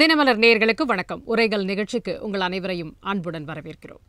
தினமலர் நேயர்களுக்கு வணக்கம். உரைகள் நிகழ்ச்சிக்கு உங்கள் அனைவரையும் அன்புடன் வரவேற்கிறோம்.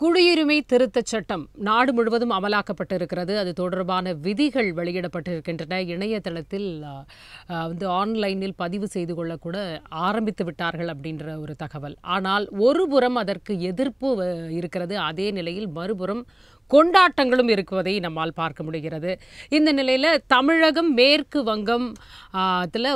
குடியுரிமை திருத்தச் சட்டம் நாடு முழுவதும் அமலாக்கப்பட்டிருக்கிறது. அது தொடர்பான விதிகள் வெளியிடப்பட்டிருக்கின்றன. இணையதளத்தில் வந்து ஆன்லைனில் பதிவு செய்து கொள்ளக்கூட ஆரம்பித்து விட்டார்கள் அப்படின்ற ஒரு தகவல். ஆனால் ஒரு புறம் அதற்கு எதிர்ப்பு இருக்கிறது. அதே நிலையில் மறுபுறம் கொண்டாட்டங்களும் இருக்குவதை நம்மால் பார்க்க முடிகிறது. இந்த நிலையில் தமிழகம் மேற்கு வங்கம் இதில்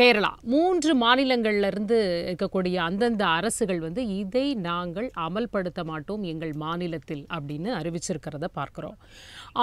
கேரளா மூன்று மாநிலங்கள்ல இருந்து இருக்கக்கூடிய அந்தந்த அரசுகள் வந்து இதை நாங்கள் அமல்படுத்த மாட்டோம் எங்கள் மாநிலத்தில் அப்படின்னு அறிவிச்சிருக்கிறத பார்க்குறோம்.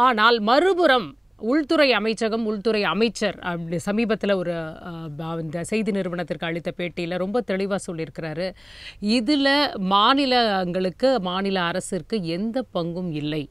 ஆனால் மறுபுறம் உள்துறை அமைச்சகம் உள்துறை அமைச்சர் அப்படி சமீபத்தில் ஒரு ப- இந்த செய்தி நிறுவனத்திற்கு அளித்த பேட்டியில் ரொம்ப தெளிவாக சொல்லியிருக்கிறாரு. இதில் மாநிலங்களுக்கு மாநில அரசிற்கு எந்த பங்கும் இல்லை.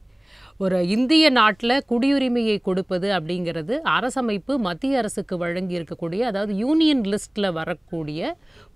ஒரு இந்திய நாட்டில் குடியுரிமையை கொடுப்பது அப்படிங்கிறது அரசமைப்பு மத்திய அரசுக்கு வழங்கி இருக்கக்கூடிய அதாவது யூனியன் லிஸ்ட்டில் வரக்கூடிய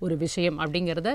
ஒரு விஷயம் அப்படிங்கிறத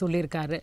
சொல்லியிருக்காரு.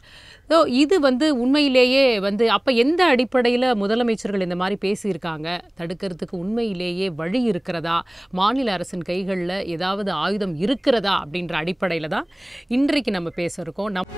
ஸோ இது வந்து உண்மையிலேயே வந்து அப்போ எந்த அடிப்படையில் முதலமைச்சர்கள் இந்த மாதிரி பேசியிருக்காங்க? தடுக்கிறதுக்கு உண்மையிலேயே வழி இருக்கிறதா? மாநில அரசின் கைகளில் ஏதாவது ஆயுதம் இருக்கிறதா அப்படின்ற அடிப்படையில் தான் இன்றைக்கு நம்ம பேச இருக்கோம். நம்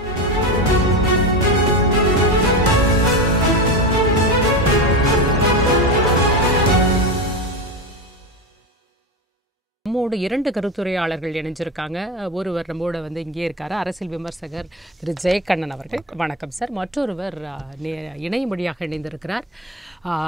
நம்மோடு இரண்டு கருத்துரையாளர்கள் இணைஞ்சிருக்காங்க. ஒருவர் நம்மோட வந்து இங்கே இருக்காரு. அரசியல் விமர்சகர் திரு ஜெயக்கண்ணன் அவர்கள். வணக்கம் சார். மற்றொருவர் ஆ, மொழியாக இணையமொழியாக இணைந்திருக்கிறார்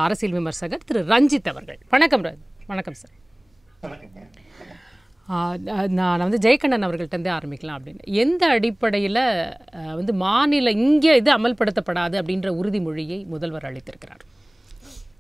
அரசியல் விமர்சகர் திரு ரஞ்சித் அவர்கள். வணக்கம் வணக்கம் சார். நான் வந்து ஜெயக்கண்ணன் அவர்கள்ட்டேருந்தே ஆரம்பிக்கலாம் அப்படின்னு. எந்த அடிப்படையில் வந்து மாநில இங்கே இது அமல்படுத்தப்படாது அப்படின்ற உறுதிமொழியை முதல்வர் அளித்திருக்கிறார்?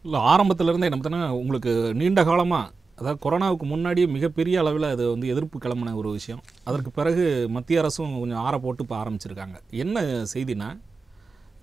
இல்லை ஆரம்பத்திலேருந்தே என்ன பார்த்தோன்னா உங்களுக்கு நீண்ட காலமாக அதாவது கொரோனாவுக்கு முன்னாடியே மிகப்பெரிய அளவில் அது வந்து எதிர்ப்பு கிளம்பின ஒரு விஷயம். அதற்கு பிறகு மத்திய அரசும் கொஞ்சம் ஆற போட்டு இப்போ ஆரம்பிச்சிருக்காங்க. என்ன செய்தினா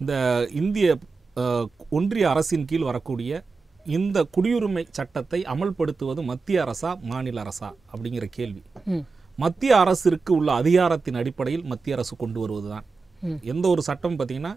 இந்த இந்திய ஒன்றிய அரசின் கீழ் வரக்கூடிய இந்த குடியுரிமை சட்டத்தை அமல்படுத்துவது மத்திய அரசா மாநில அரசா அப்படிங்கிற கேள்வி. மத்திய அரசிற்கு உள்ள அதிகாரத்தின் அடிப்படையில் மத்திய அரசு கொண்டு வருவது தான். எந்த ஒரு சட்டம் பார்த்தீங்கன்னா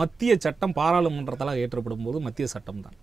மத்திய சட்டம் பாராளுமன்றத்தால் ஏற்றப்படும் போது மத்திய சட்டம் தான்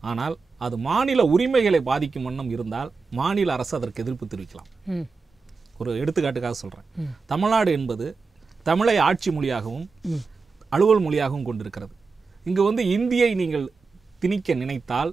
ஆனால் அது மாநில உரிமைகளை பாதிக்கும் வண்ணம் இருந்தால் மாநில அரசு அதற்கு எதிர்ப்பு தெரிவிக்கலாம். ஒரு எடுத்துக்காட்டுக்காக சொல்கிறேன். தமிழ்நாடு என்பது தமிழை ஆட்சி மொழியாகவும். அலுவல் மொழியாகவும் கொண்டிருக்கிறது. இங்கு வந்து இந்தியை நீங்கள் திணிக்க நினைத்தால்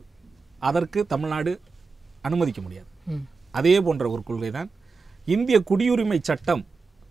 அதற்கு தமிழ்நாடு அனுமதிக்க முடியாது. அதே போன்ற ஒரு கொள்கை தான் இந்திய குடியுரிமை சட்டம்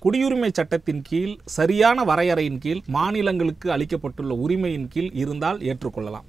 குடியுரிமை சட்டத்தின் கீழ் சரியான வரையறையின் கீழ் மாநிலங்களுக்கு அளிக்கப்பட்டுள்ள உரிமையின் கீழ் இருந்தால் ஏற்றுக்கொள்ளலாம்.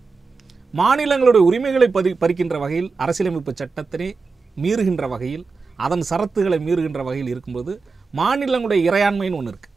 மாநிலங்களுடைய உரிமைகளை பதி பறிக்கின்ற வகையில் அரசியலமைப்பு சட்டத்தினை மீறுகின்ற வகையில் அதன் சரத்துகளை மீறுகின்ற வகையில் இருக்கும்போது மாநிலங்களுடைய இறையாண்மைன்னு ஒன்று இருக்குது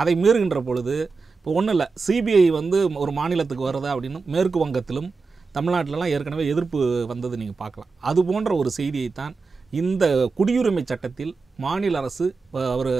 அதை மீறுகின்ற பொழுது இப்போ ஒன்றும் இல்லை சிபிஐ வந்து ஒரு மாநிலத்துக்கு வருதா அப்படின்னு மேற்கு வங்கத்திலும் தமிழ்நாட்டிலலாம் ஏற்கனவே எதிர்ப்பு வந்தது நீங்கள் பார்க்கலாம். அது போன்ற ஒரு செய்தியைத்தான் இந்த குடியுரிமை சட்டத்தில் மாநில அரசு அவர்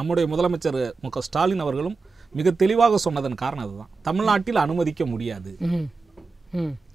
நம்முடைய முதலமைச்சர் மு க ஸ்டாலின் அவர்களும் மிக தெளிவாக சொன்னதன் காரணம் அதுதான். தமிழ்நாட்டில் அனுமதிக்க முடியாது.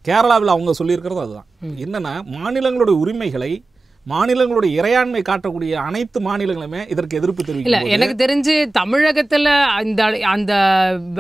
கேரளாவில் அவங்க சொல்லியிருக்கிறது அதுதான். என்னன்னா மாநிலங்களுடைய உரிமைகளை மாநிலங்களுடைய இறையாண்மை காட்டக்கூடிய அனைத்து மாநிலங்களுமே இதற்கு எதிர்ப்பு தெரிவிக்கும் எனக்கு தெரிஞ்சு தமிழகத்துல அந்த அந்த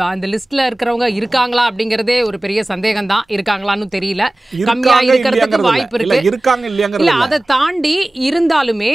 அந்த லிஸ்ட்ல இருக்கிறவங்க இருக்காங்களா அப்படிங்கறதே ஒரு பெரிய சந்தேகம் தான் இருக்காங்களான்னு தெரியல. கம்மியா இருக்கிறதுக்கு வாய்ப்பு இருக்கு. இருக்காங்க இல்லையாங்கிறது இல்ல இல்ல. அதை தாண்டி இருந்தாலுமே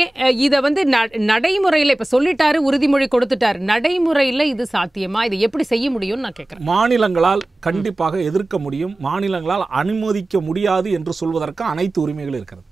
இத வந்து நடைமுறையில இப்ப சொல்லிட்டாரு உறுதிமொழி கொடுத்துட்டாரு. நடைமுறையில இது சாத்தியமா? இதை எப்படி செய்ய முடியும்னு நான் கேக்குறேன். மாநிலங்களால் கண்டிப்பாக எதிர்க்க முடியும். மாநிலங்களால் அனுமதிக்க முடியாது என்று சொல்வதற்கு அனைத்து உரிமைகளும் இருக்கிறது.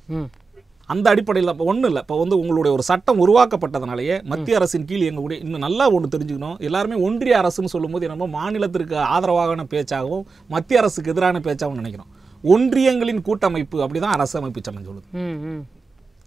அந்த அடிப்படையில் இப்போ ஒன்றும் இல்லை. இப்போ வந்து உங்களுடைய ஒரு சட்டம் உருவாக்கப்பட்டதுனாலேயே மத்திய அரசின் கீழ் இயங்கக்கூடிய இன்னும் நல்லா ஒன்று தெரிஞ்சுக்கணும். எல்லாருமே ஒன்றிய அரசுன்னு சொல்லும்போது என்னமோ மாநிலத்திற்கு ஆதரவான பேச்சாகவும் மத்திய அரசுக்கு எதிரான பேச்சாகவும் நினைக்கிறோம். ஒன்றியங்களின் கூட்டமைப்பு அப்படிதான் அரசமைப்பு சட்டம் சொல்லுது.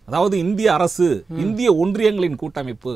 அதாவது இந்திய அரசு இந்திய ஒன்றியங்களின் கூட்டமைப்பு.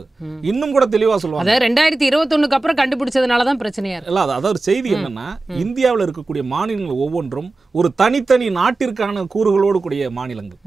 இன்னும் கூட தெளிவா சொல்லுவாங்க. அதாவது ரெண்டாயிரத்தி இருபத்தொன்னுக்கு அப்புறம் கண்டுபிடிச்சதுனால தான் பிரச்சனையா இல்ல அது அதாவது செய்தி என்னன்னா இந்தியாவில் இருக்கக்கூடிய மாநிலங்கள் ஒவ்வொன்றும் ஒரு தனித்தனி நாட்டிற்கான கூறுகளோடு கூடிய மாநிலங்கள்.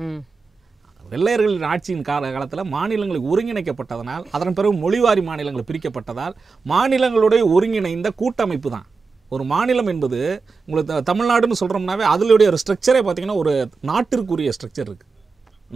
வெள்ளையர்களின் ஆட்சியின் கால காலத்தில் மாநிலங்கள் ஒருங்கிணைக்கப்பட்டதனால் அதன் பிறகு மொழிவாரி மாநிலங்கள் பிரிக்கப்பட்டதால் மாநிலங்களுடைய ஒருங்கிணைந்த கூட்டமைப்பு தான். ஒரு மாநிலம் என்பது உங்களுக்கு தமிழ்நாடுன்னு சொல்கிறோம்னாவே அதனுடைய ஒரு ஸ்ட்ரக்சரே பார்த்தீங்கன்னா ஒரு நாட்டிற்குரிய ஸ்ட்ரக்சர் இருக்குது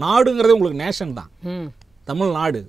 நாடுங்கிறதே உங்களுக்கு நேஷன் தான். தமிழ்நாடு.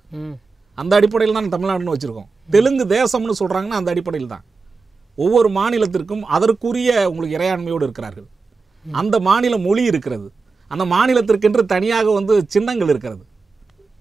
அந்த அடிப்படையில் தான் தமிழ்நாடுன்னு வச்சுருக்கோம். தெலுங்கு தேசம்னு சொல்கிறாங்கன்னா அந்த அடிப்படையில் தான். ஒவ்வொரு மாநிலத்திற்கும் அதற்குரிய உங்களுக்கு இறையாண்மையோடு இருக்கிறார்கள். அந்த மாநில மொழி இருக்கிறது. அந்த மாநிலத்திற்கென்று தனியாக வந்து சின்னங்கள் இருக்கிறது.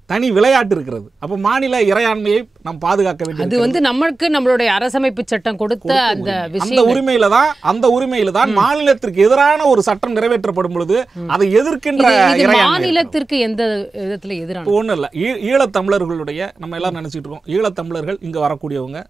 தனி விளையாட்டு இருக்கிறது. அப்ப மாநில இறையாண்மையை நாம் பாதுகாக்க அது வேண்டியது வந்து நமக்கு நம்மளுடைய அரசமைப்பு சட்டம் கொடுத்த அந்த அந்த உரிமையில தான் அந்த உரிமையில தான் மாநிலத்திற்கு எதிரான ஒரு சட்டம் நிறைவேற்றப்படும் பொழுது அதை எதிர்க்கின்ற. மாநிலத்திற்கு எந்த விதத்துல எதிரான ஒன்றும் இல்லை. ஈழத்தமிழர்களுடைய நம்ம எல்லாம் நினைச்சிட்டு இருக்கோம் ஈழத்தமிழர்கள் இங்க வரக்கூடியவங்க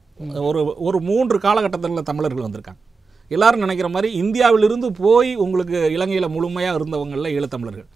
ஒரு ஒரு மூன்று காலகட்டத்தில் தமிழர்கள் வந்திருக்காங்க. எல்லாரும் நினைக்கிற மாதிரி இந்தியாவிலிருந்து போய் உங்களுக்கு இலங்கையில முழுமையா இருந்தவங்கள்ல ஈழத்தமிழர்கள்.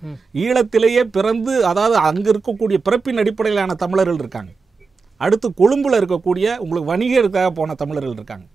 ஈழத்திலேயே பிறந்து அதாவது அங்க இருக்கக்கூடிய பிறப்பின் அடிப்படையிலான தமிழர்கள் இருக்காங்க. அடுத்து கொழும்புல இருக்கக்கூடிய உங்களுக்கு வணிகருக்காக போன தமிழர்கள் இருக்காங்க.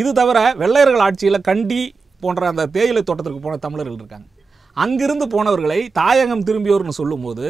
இது தவிர வெள்ளையர்கள் ஆட்சியில கண்டி போன்ற அந்த தேயிலை தோட்டத்திற்கு போன தமிழர்கள் இருக்காங்க. அங்கிருந்து போனவர்களை தாயகம் திரும்பியோர்னு சொல்லும்போது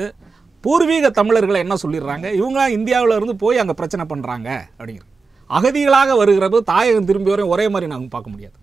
பூர்வீக தமிழர்களை என்ன சொல்லிடுறாங்க? இவங்க இந்தியாவுல இருந்து போய் அங்க பிரச்சனை பண்றாங்க அப்படிங்கிற. அகதிகளாக வருகிறப்ப தாயகம் திரும்பியோரையும் ஒரே மாதிரி நாங்கள் பார்க்க முடியாது.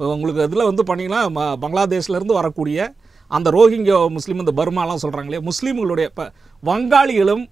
இப்போ உங்களுக்கு இதில் வந்து பார்த்தீங்கன்னா ம- பங்களாதேஷ்ல இருந்து வரக்கூடிய அந்த ரோஹிங்கியா முஸ்லீம் இந்த பர்மாலாம் சொல்கிறாங்களே முஸ்லீம்களுடைய இப்போ வங்காளிகளும்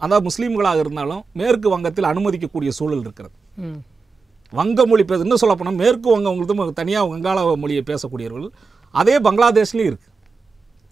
அதாவது முஸ்லீம்களாக இருந்தாலும் மேற்கு வங்கத்தில் அனுமதிக்கக்கூடிய சூழல் இருக்கிறது. வங்க மொழி பேச இன்னும் சொல்ல போனால் மேற்கு வங்கவங்களுக்கு தனியாக வங்காள மொழியை பேசக்கூடியவர்கள் அதே பங்களாதேஷ்லேயும் இருக்குது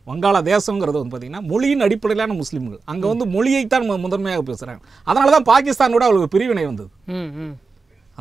வங்காள தேசங்கிறது வந்து பார்த்தீங்கன்னா மொழியின் அடிப்படையிலான முஸ்லீம்கள். அங்கே வந்து மொழியைத்தான் முதன்மையாக பேசுகிறாங்க அதனால தான் பாகிஸ்தானோட அவங்களுக்கு பிரிவினை வந்தது.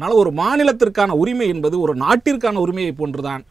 அதனால் ஒரு மாநிலத்திற்கான உரிமை என்பது ஒரு நாட்டிற்கான உரிமையை போன்றுதான்.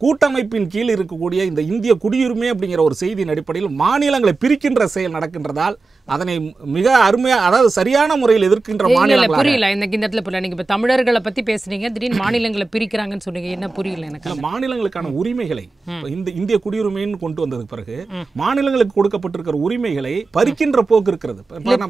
கூட்டமைப்பின் கீழ் இருக்கக்கூடிய இந்த இந்திய குடியுரிமை அப்படிங்கிற ஒரு செய்தியின் அடிப்படையில் மாநிலங்களை பிரிக்கின்ற செயல் நடக்கின்றதால் அதனை மிக அருமையா அதாவது சரியான முறையில் எதிர்க்கின்ற இல்ல இல்ல மாநிலங்களாக. புரியல. எனக்கு இந்த இடத்துல புரியல. நீங்க இப்ப தமிழர்களை பத்தி பேசுனீங்க திடீர்னு மாநிலங்களை பிரிக்கிறாங்கன்னு சொன்னீங்க என்ன புரியல எனக்கு இல்ல, மாநிலங்களுக்கான உரிமைகளை இந்த இந்திய குடியுரிமைன்னு கொண்டு வந்ததுக்கு பிறகு மாநிலங்களுக்கு கொடுக்கப்பட்டிருக்கிற உரிமைகளை பறிக்கின்ற போக்கு இருக்கிறது.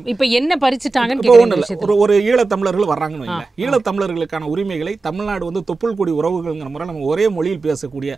இப்ப- என்ன பறிச்சுட்டாங்கன்னு இல்ல. ஒரு ஒரு ஈழத்தமிழர்கள் வர்றாங்கன்னு வைங்களேன் ஈழத்தமிழர்களுக்கான உரிமைகளை தமிழ்நாடு வந்து தொப்புள் கொடி உறவுகள்ங்கிற முறை நம்ம ஒரே மொழியில் பேசக்கூடிய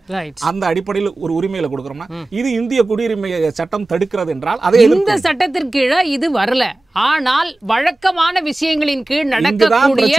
அந்த அடிப்படையில் ஒரு உரிமையில கொடுக்குறோம்னா இது இந்திய குடியுரிமை சட்டம் தடுக்கிறது என்றால் அதை இந்த. சட்டத்திற்கு கீழே இது வரல ஆனால் வழக்கமான விஷயங்களின் கீழ் நடக்கக்கூடிய.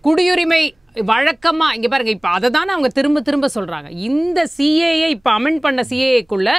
குடியுரிமை வழக்கமா இங்க பாருங்க இப்ப அதை தானே அவங்க திரும்ப திரும்ப சொல்றாங்க. இந்த சிஏஏ இப்ப அமெண்ட் பண்ண சிஏஏக்குள்ள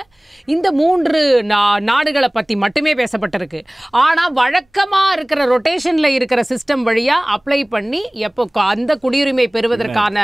இந்த மூன்று நா- நாடுகளை பத்தி மட்டுமே பேசப்பட்டிருக்கு. ஆனா வழக்கமா இருக்கிற ரொட்டேஷன்ல இருக்கிற சிஸ்டம் வழியா அப்ளை பண்ணி எப்போ அந்த குடியுரிமை பெறுவதற்கான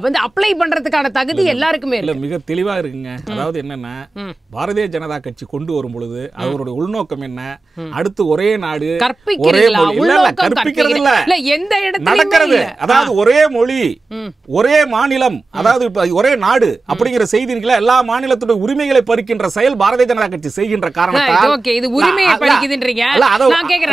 வந்து அப்ளை பண்றதுக்கான தகுதி எல்லாருக்குமே இல்ல மிக தெளிவா இருக்குங்க. அதாவது என்னன்னா பாரதிய ஜனதா கட்சி கொண்டு வரும் பொழுது அவருடைய உள்நோக்கம் என்ன? அடுத்து ஒரே நாடு கற்பிக்கிறது இல்ல எந்த இடத்துலயுமே நடக்கிறது. அதாவது ஒரே மொழி ஒரே மாநிலம் அதாவது ஒரே நாடு அப்படிங்கிற செய்திகளை எல்லா மாநிலத்துடைய உரிமைகளை பறிக்கின்ற செயல் பாரதிய ஜனதா கட்சி செய்கின்ற காரணத்தால்.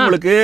உங்களுக்கு.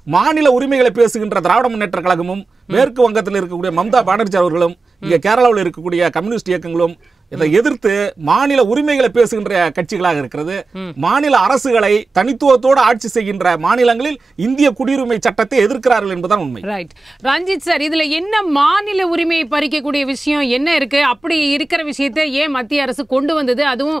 மாநில உரிமைகளை பேசுகின்ற திராவிட முன்னேற்ற கழகமும் மேற்கு வங்கத்தில் இருக்கக்கூடிய மம்தா பானர்ஜி அவர்களும் இங்க கேரளாவில் இருக்கக்கூடிய கம்யூனிஸ்ட் இயக்கங்களும் இதை எதிர்த்து மாநில உரிமைகளை பேசுகின்ற கட்சிகளாக இருக்கிறது. மாநில அரசுகளை தனித்துவத்தோடு ஆட்சி செய்கின்ற மாநிலங்களில் இந்திய குடியுரிமை சட்டத்தை எதிர்க்கிறார்கள் என்பதுதான் உண்மை. ரைட் ரஞ்சித் சார் இதுல என்ன மாநில உரிமையை பறிக்கக்கூடிய விஷயம் என்ன இருக்கு? அப்படி இருக்கிற விஷயத்தை ஏன் மத்திய அரசு கொண்டு வந்தது? அதுவும்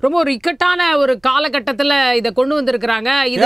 ரொம்ப ஒரு இக்கட்டான ஒரு காலகட்டத்துல இத கொண்டு வந்திருக்கிறாங்க. இது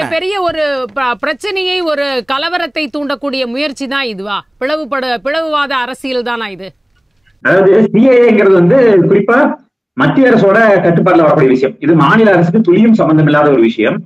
ஒரு-? பெரிய ஒரு பிரச்சனையை ஒரு கலவரத்தை தூண்டக்கூடிய முயற்சி தான் இதுவா? பிளவுபட பிளவுவாத அரசியல் தானா இது? அதாவது சிஏங்கிறது வந்து குறிப்பா மத்திய அரசோட கட்டுப்பாட்டுல வரக்கூடிய விஷயம். இது மாநில அரசுக்கு துளியும் சம்பந்தம் இல்லாத ஒரு விஷயம்.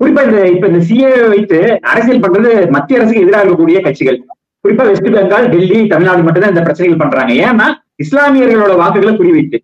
குறிப்பா இந்த இப்ப இந்த சிஏ வைத்து அரசியல் பண்றது மத்திய அரசுக்கு எதிராக இருக்கக்கூடிய கட்சிகள். குறிப்பா வெஸ்ட் பெங்கால் டெல்லி தமிழ்நாடு மட்டும்தான் இந்த பிரச்சனைகள் பண்றாங்க. ஏன்னா இஸ்லாமியர்களோட வாக்குகளை குறிவைத்து.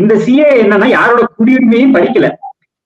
இந்த சிஏ என்னன்னா யாரோட குடியுரிமையும் படிக்கல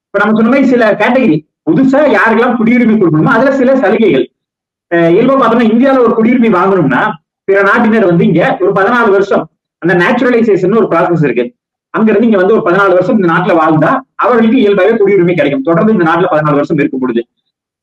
இப்ப நம்ம சொன்ன மாதிரி சில கேட்டகரி புதுசா யாருக்கெல்லாம் குடியுரிமை கொடுக்கணுமோ அதுல சில சலுகைகள். இயல்பா பார்த்தோம்னா இந்தியால ஒரு குடியுரிமை வாங்கணும்னா பிற நாட்டினர் வந்து இங்க ஒரு பதினாலு வருஷம் அந்த நேச்சுரலைசேஷன் ஒரு ப்ராசஸ் இருக்கு. அங்க இருந்து இங்க வந்து ஒரு பதினாலு வருஷம் இந்த நாட்டுல வாழ்ந்தா அவர்களுக்கு இயல்பாவே குடியுரிமை கிடைக்கும். தொடர்ந்து இந்த நாட்டுல பதினாலு வருஷம் இருக்கும் பொழுது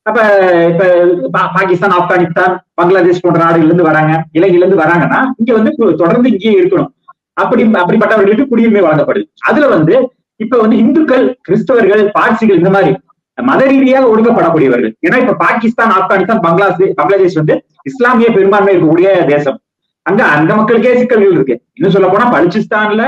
அப்ப இப்ப பா- பாகிஸ்தான் ஆப்கானிஸ்தான் பங்களாதேஷ் போன்ற நாடுகள்ல இருந்து வராங்க இலங்கையில இருந்து வராங்கன்னா இங்க வந்து தொடர்ந்து இங்கேயே இருக்கணும். அப்படி அப்படிப்பட்டவர்களுக்கு குடியுரிமை வழங்கப்படுது. அதுல வந்து இப்ப வந்து இந்துக்கள் கிறிஸ்தவர்கள் பார்சிகள் இந்த மாதிரி மத ரீதியாக ஒடுக்கப்படக்கூடியவர்கள். ஏன்னா இப்ப பாகிஸ்தான் ஆப்கானிஸ்தான் பங்களாதேஷ் பங்களாதேஷ் வந்து இஸ்லாமிய பெரும்பான்மை இருக்கக்கூடிய தேசம். அங்க அந்த மக்களுக்கே சிக்கல்கள் இருக்கு. இன்னும் சொல்ல போனா பலுச்சிஸ்தான்ல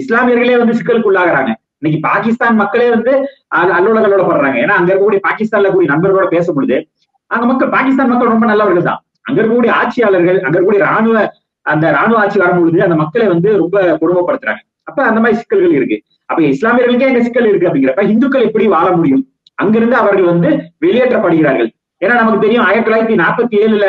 இஸ்லாமியர்களே வந்து சிக்கலுக்கு உள்ளாகிறாங்க இன்னைக்கு பாகிஸ்தான் மக்களே வந்து அ- அல்லோல படுறாங்க. ஏன்னா அங்க இருக்கக்கூடிய பாகிஸ்தான்ல கூடிய நண்பர்களோட பேச பொழுது அங்க மக்கள் பாகிஸ்தான் மக்கள் ரொம்ப நல்லவர்கள் தான். அங்க இருக்கக்கூடிய ஆட்சியாளர்கள் அங்க இருக்கக்கூடிய ராணுவ அந்த ராணுவ ஆட்சி வரும்பொழுது அந்த மக்களை வந்து ரொம்ப கொடுமைப்படுத்துறாங்க அப்ப அந்த மாதிரி சிக்கல்கள் இருக்கு. அப்ப இஸ்லாமியர்களுக்கே அங்க சிக்கல் இருக்கு அப்படிங்கிறப்ப இந்துக்கள் எப்படி வாழ முடியும்? அங்கிருந்து அவர்கள் வந்து வெளியேற்றப்படுகிறார்கள். ஏன்னா நமக்கு தெரியும் ஆயிரத்தி தொள்ளாயிரத்தி நாற்பத்தி ஏழுல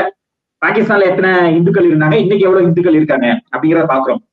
பாகிஸ்தான்ல எத்தனை இந்துக்கள் இருந்தாங்க? இன்னைக்கு எவ்வளவு இந்துக்கள் இருக்காங்க? அப்படிங்கிறத பாக்குறோம்.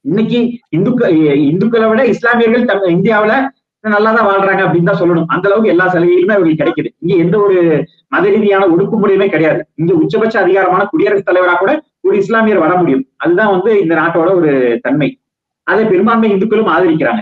இன்னைக்கு இந்துக்கள் இந்துக்களை விட இஸ்லாமியர்கள் தம் இந்தியாவுல நல்லாதான் வாழ்றாங்க அப்படின்னு தான் சொல்லணும். அந்த அளவுக்கு எல்லா சலுகைகளுமே அவர்களுக்கு கிடைக்குது. இங்க எந்த ஒரு மத ரீதியான ஒடுக்குமுறையுமே கிடையாது. இங்க உச்சபட்ச அதிகாரமான குடியரசுத் தலைவரா கூட ஒரு இஸ்லாமியர் வர முடியும். அதுதான் வந்து இந்த நாட்டோட ஒரு தன்மை. அதை பெரும்பான்மை இந்துக்களும் ஆதரிக்கிறாங்க.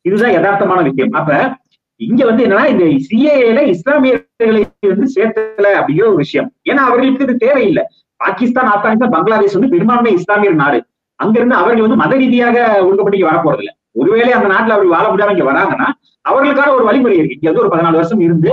இதுதான் யதார்த்தமான விஷயம். அப்ப இங்க வந்து என்னன்னா இந்த சிஏஏல இஸ்லாமியர்களை வந்து சேர்த்தல அப்படிங்கிற ஒரு விஷயம். ஏன்னா அவர்களுக்கு இது தேவையில்லை. பாகிஸ்தான் ஆப்கானிஸ்தான் பங்களாதேஷ் வந்து பெரும்பான்மை இஸ்லாமியர் நாடு. அங்கிருந்து அவர்கள் வந்து மத ரீதியாக ஒடுக்கப்பட்டு வரப்போறது இல்லை ஒருவேளை அந்த நாட்டுல அவர்கள் வாழ முடியாம இங்க வராங்கன்னா அவர்களுக்கான ஒரு வழிமுறை இருக்கு. இங்க வந்து ஒரு பதினாலு வருஷம் இருந்து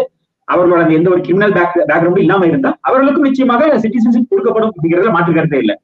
அவர்களோட அந்த எந்த ஒரு கிரிமினல் பேக் பேக்ரவுண்டும் இல்லாம இருந்தா அவர்களுக்கும் நிச்சயமாக சிட்டிசன்ஷிப் கொடுக்கப்படும் அப்படிங்கிறதுல மாற்று கருத்தே இல்லை.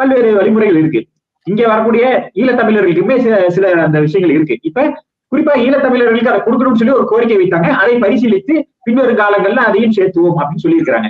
பல்வேறு வழிமுறைகள் இருக்கு. இங்க வரக்கூடிய ஈழத்தமிழர்களுக்குமே சில சில அந்த விஷயங்கள் இருக்கு. இப்ப குறிப்பா ஈழத்தமிழர்களுக்கு அதை கொடுக்கணும்னு சொல்லி ஒரு கோரிக்கை வைத்தாங்க. அதை பரிசீலித்து பின்வரும் காலங்கள்ல அதையும் சேர்த்துவோம் அப்படின்னு சொல்லியிருக்கிறாங்க.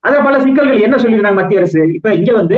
அதே பல சிக்கல்கள் என்ன சொல்லியிருந்தாங்க மத்திய அரசு? இப்ப இங்க வந்து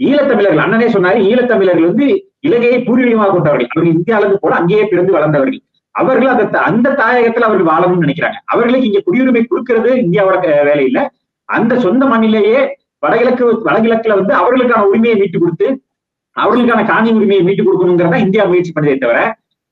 ஈழத்தமிழர்கள் அண்ணனே சொன்னாரு ஈழத்தமிழர்கள் வந்து இலங்கையை பூர்வீகமாக கொண்டவர்கள். அவர்கள் இந்தியாவில போல அங்கேயே பிறந்து வளர்ந்தவர்கள். அவர்கள் அந்த அந்த தாயகத்துல அவர்கள் வாழணும்னு நினைக்கிறாங்க. அவர்களுக்கு இங்க குடியுரிமை கொடுக்கறது இந்தியாவோட வேலை இல்ல. அந்த சொந்த மண்ணிலேயே வடகிழக்கு வடகிழக்குல வந்து அவர்களுக்கான உரிமையை மீட்டு கொடுத்து அவர்களுக்கான காணி உரிமையை மீட்டு கொடுக்கணுங்கிறதா இந்தியா முயற்சி பண்ணதே தவிர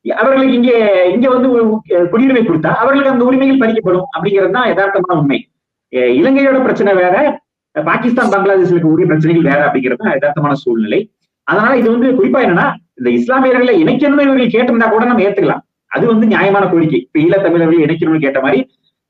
அவர்களுக்கு இங்கே இங்க வந்து குடியுரிமை கொடுத்தா அவர்களுக்கு அந்த உரிமைகள் பறிக்கப்படும் அப்படிங்கிறது தான் யதார்த்தமான உண்மை. இலங்கையோட பிரச்சனை வேற பாகிஸ்தான் பங்களாதேஷ்ல இருக்கக்கூடிய பிரச்சனைகள் வேற அப்படிங்கிறது தான் யதார்த்தமான சூழ்நிலை. அதனால இது வந்து குறிப்பா என்னன்னா இந்த இஸ்லாமியர்களை இணைக்கணும்னு இவர்கள் கேட்டிருந்தா கூட நம்ம ஏத்துக்கலாம். அது வந்து நியாயமான கோரிக்கை. இப்ப ஈழத்தமிழர்கள் இணைக்கணும்னு கேட்ட மாதிரி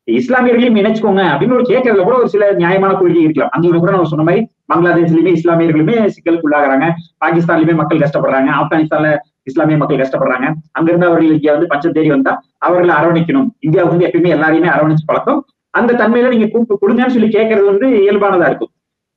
இஸ்லாமியர்களையும் இணைச்சுக்கோங்க அப்படின்னு ஒரு கேட்கறதுல கூட ஒரு சில நியாயமான கோரிக்கை இருக்கலாம். அந்த கூட நம்ம சொன்ன மாதிரி பங்களாதேஷ்லயுமே இஸ்லாமியர்களுமே சிக்கலுக்கு உள்ளாகிறாங்க பாகிஸ்தான்லயுமே மக்கள் கஷ்டப்படுறாங்க. ஆப்கானிஸ்தான்ல இஸ்லாமிய மக்கள் கஷ்டப்படுறாங்க. அங்கிருந்து அவர்கள் இங்க வந்து பச்சை தேடி வந்தா அவர்களை அரவணைக்கணும். இந்தியாவுக்கு வந்து எப்பயுமே எல்லாரையுமே அரவணைச்சு பழக்கம். அந்த தன்மையில நீங்க கூப்பிட்டு கொடுங்கன்னு சொல்லி கேட்கறது வந்து இயல்பானதா இருக்கும்.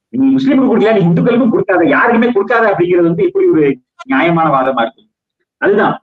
நீ முஸ்லீமுக்கு கொடுக்கல நீ இந்துக்களுக்கும் கொடுக்காத. யாருக்குமே கொடுக்காத அப்படிங்கிறது வந்து எப்படி ஒரு நியாயமான வாதமா இருக்கும். அதுதான்.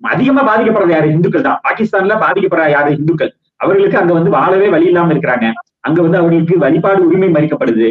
அதிகமா பாதிக்கப்படுறது யாரு? இந்துக்கள் தான். பாகிஸ்தான்ல பாதிக்கப்படுற யாரு? இந்துக்கள். அவர்களுக்கு அங்க வந்து வாழவே வழி இல்லாம இருக்கிறாங்க. அங்க வந்து அவர்களுக்கு வழிபாடு உரிமை மறிக்கப்படுது.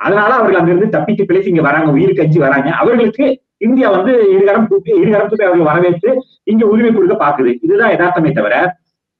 அதனால அவர்கள் அங்கிருந்து தப்பித்து பிழைத்து இங்க வராங்க உயிர் கஞ்சி வராங்க. அவர்களுக்கு இந்தியா வந்து இருகரம் தூக்கி இருகரம் தூக்கி அவர்கள் வரவேற்று இங்க உரிமை கொடுக்க பாக்குது இதுதான் யதார்த்தமே தவிர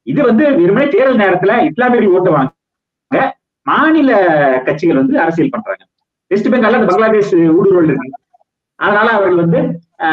இது வந்து வெறுமனே தேர்தல் நேரத்துல இஸ்லாமியர்கள் ஓட்டு வாங்க மாநில கட்சிகள் வந்து அரசியல் பண்றாங்க. வெஸ்ட் பெங்கால்ல அந்த பங்களாதேஷ் ஊடுருவல் இருக்கு. அதனால அவர்கள் வந்து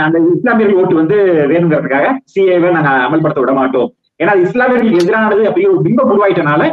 அந்த இஸ்லாமியர்கள் ஓட்டு வந்து வேணுங்கிறதுக்காக சிஏவை நாங்க அமல்படுத்த விட மாட்டோம். ஏன்னா அது இஸ்லாமியர்களுக்கு எதிரானது அப்படிங்கிற ஒரு பிம்பம் உருவாயிட்டனால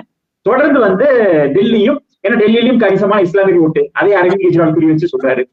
தொடர்ந்து வந்து டெல்லியும் ஏன்னா டெல்லியிலும் கணிசமான இஸ்லாமியர்கள் ஓட்டு அதே அரவிந்த் கெஜ்ரிவால் புரிய வச்சு சொல்றாரு.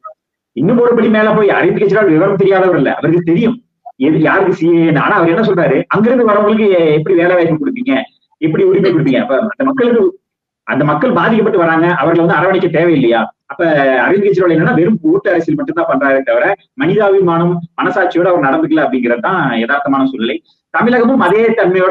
இன்னும் ஒரு படி மேல போய் அரவிந்த் கெஜ்ரிவால் விவரம் தெரியாதவர் இல்ல. அவருக்கு தெரியும். எது யாருக்கு சிஏ ஆனா அவர் என்ன சொல்றாரு? அங்கிருந்து வரவங்களுக்கு எப்படி வேலை வாய்ப்பு கொடுப்பீங்க? எப்படி உரிமை கொடுப்பீங்க? அப்ப அந்த மக்களுக்கு அந்த மக்கள் பாதிக்கப்பட்டு வராங்க. அவர்களை வந்து அரவணைக்க தேவையில்லையா? அப்ப அரவிந்த் கெஜ்ரிவால் என்னன்னா வெறும் ஓட்டு அரசியல் மட்டும்தான் பண்றாரே தவிர மனிதாபிமானம் மனசாட்சியோட அவர் நடந்துக்கல அப்படிங்கறதுதான் யதார்த்தமான சூழ்நிலை. தமிழகமும் அதே தன்மையோட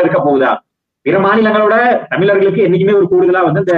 இருக்க போகுதா? பிற மாநிலங்களோட தமிழர்களுக்கு என்னைக்குமே ஒரு கூடுதலா வந்து இந்த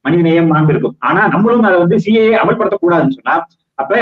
மனித நேயம் மாண்பு இருக்கும். ஆனா நம்மளும் அதை வந்து சிஏ அமல்படுத்தக்கூடாதுன்னு சொன்னா அப்ப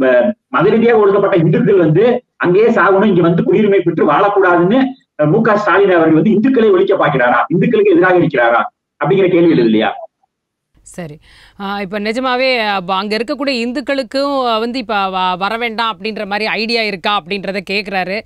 ம- மத ரீதியாக ஒடுக்கப்பட்ட இந்துக்கள் வந்து அங்கேயே சாகணும் இங்க வந்து குடியுரிமை பெற்று வாழக்கூடாதுன்னு மு க ஸ்டாலின் அவர்கள் வந்து இந்துக்களை ஒழிக்க பார்க்கிறாரா? இந்துக்களுக்கு எதிராக இருக்கிறாரா? அப்படிங்கிற கேள்வி எழுது இல்லையா? சரி. இப்போ நிஜமாவே அங்கே இருக்கக்கூடிய இந்துக்களுக்கும் வந்து இப்போ வர வேண்டாம் அப்படின்ற மாதிரி ஐடியா இருக்கா அப்படின்றத கேட்குறாரு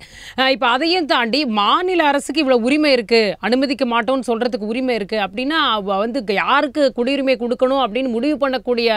இப்போ அதையும் தாண்டி மாநில அரசுக்கு இவ்வளோ உரிமை இருக்குது அனுமதிக்க மாட்டோம்னு சொல்கிறதுக்கு உரிமை இருக்குது அப்படின்னா வந்து யாருக்கு குடியுரிமை கொடுக்கணும் அப்படின்னு முடிவு பண்ணக்கூடிய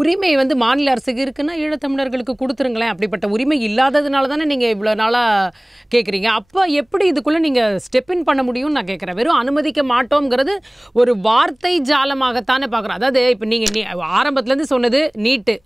உரிமை வந்து மாநில அரசுக்கு இருக்குன்னா ஈழத்தமிழர்களுக்கு கொடுத்துருங்களேன். அப்படிப்பட்ட உரிமை இல்லாததுனால தானே நீங்கள் இவ்வளோ நாளாக கேட்குறீங்க அப்போ எப்படி இதுக்குள்ளே நீங்கள் ஸ்டெப் இன் பண்ண முடியும்னு நான் கேட்குறேன் வெறும் அனுமதிக்க மாட்டோங்கிறது ஒரு வார்த்தை ஜாலமாகத்தானே பார்க்குறோம் அதாவது இப்போ நீங்கள் நீ ஆரம்பத்துலேருந்து சொன்னது நீட்டு.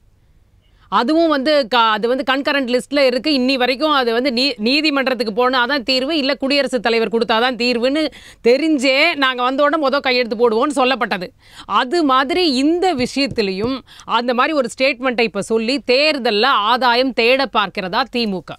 அதுவும் வந்து க அது வந்து கண்கரண்ட் லிஸ்ட்டில் இருக்குது இன்னி வரைக்கும் அது வந்து நீ நீதிமன்றத்துக்கு போனால் தான் தீர்வு. இல்லை குடியரசுத் தலைவர் கொடுத்தாதான் தீர்வுன்னு தெரிஞ்சே நாங்கள் வந்தோட மொதல் கையெழுத்து போடுவோம்னு சொல்லப்பட்டது. அது மாதிரி இந்த விஷயத்திலையும் அந்த மாதிரி ஒரு ஸ்டேட்மெண்ட்டை இப்போ சொல்லி தேர்தலில் ஆதாயம் தேட பார்க்கிறதா திமுக.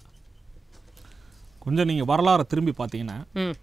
கொஞ்சம் நீங்கள் வரலாறை திரும்பி பார்த்தீங்கன்னா ம்.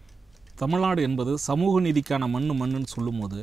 தமிழ்நாடு என்பது சமூக நீதிக்கான மண்ணு மண்ணுன்னு சொல்லும்போது.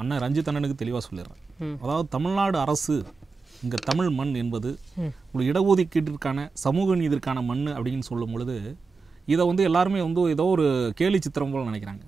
அண்ணன் ரஞ்சித் அண்ணனுக்கு தெளிவாக சொல்லிடுறேன். அதாவது தமிழ்நாடு அரசு இங்கே தமிழ் மண் என்பது ஒரு இடஒதுக்கீட்டிற்கான சமூக நீதிற்கான மண் அப்படின்னு சொல்லும் பொழுது இதை வந்து எல்லாருமே வந்து ஏதோ ஒரு கேலி சித்திரம் போல நினைக்கிறாங்க.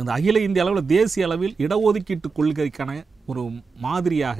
இந்த அகில இந்திய அளவில் தேசிய அளவில் இடஒதுக்கீட்டு கொள்கைக்கான ஒரு மாதிரியாக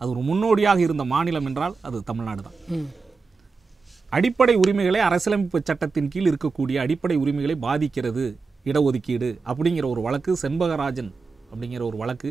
அது ஒரு முன்னோடியாக இருந்த மாநிலம் என்றால் அது தமிழ்நாடு தான். அடிப்படை உரிமைகளை அரசியலமைப்பு சட்டத்தின் கீழ் இருக்கக்கூடிய அடிப்படை உரிமைகளை பாதிக்கிறது இடஒதுக்கீடு அப்படிங்கிற ஒரு வழக்கு செண்பகராஜன் அப்படிங்கிற ஒரு வழக்கு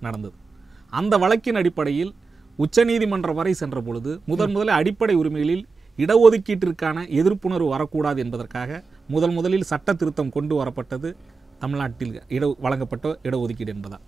நடந்தது. அந்த வழக்கின் அடிப்படையில் உச்சநீதிமன்றம் வரை சென்ற பொழுது முதன் முதலில் அடிப்படை உரிமைகளில் இடஒதுக்கீட்டிற்கான எதிர்ப்புணர்வு வரக்கூடாது என்பதற்காக முதல் முதலில் சட்ட திருத்தம் கொண்டு வரப்பட்டது தமிழ்நாட்டில் இட வழங்கப்பட்ட இடஒதுக்கீடு என்பதால்.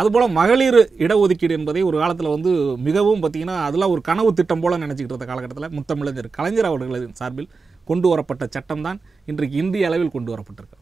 அதுபோல் மகளிர் இடஒதுக்கீடு என்பதை ஒரு காலத்தில் வந்து மிகவும் பார்த்தீங்கன்னா அதெல்லாம் ஒரு கனவு திட்டம் போல நினச்சிக்கிட்டு இருந்த காலகட்டத்தில் முத்தமிழஞ்சர் கலைஞர் அவர்களின் சார்பில் கொண்டு வரப்பட்ட சட்டம் தான் இன்றைக்கு இந்திய அளவில் கொண்டு வரப்பட்டிருக்கு.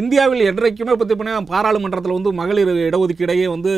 இந்தியாவில் என்றைக்குமே பற்றி பண்ணால் பாராளுமன்றத்தில் வந்து மகளிர் இடஒதுக்கீடையே வந்து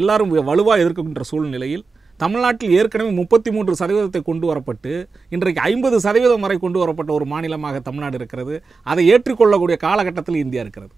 எல்லாரும் வலுவாக எதிர்க்கின்ற சூழ்நிலையில் தமிழ்நாட்டில் ஏற்கனவே முப்பத்தி மூன்று சதவீதத்தை கொண்டு வரப்பட்டு இன்றைக்கு ஐம்பது சதவீதம் வரை கொண்டு வரப்பட்ட ஒரு மாநிலமாக தமிழ்நாடு இருக்கிறது. அதை ஏற்றுக்கொள்ளக்கூடிய காலகட்டத்தில் இந்தியா இருக்கிறது.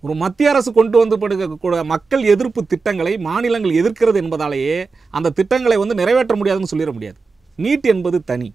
ஒரு மத்திய அரசு கொண்டு வந்து படுக்கக்கூடிய மக்கள் எதிர்ப்பு திட்டங்களை மாநிலங்கள் எதிர்க்கிறது என்பதாலேயே அந்த திட்டங்களை வந்து நிறைவேற்ற முடியாதுன்னு சொல்லிட முடியாது. நீட் என்பது தனி.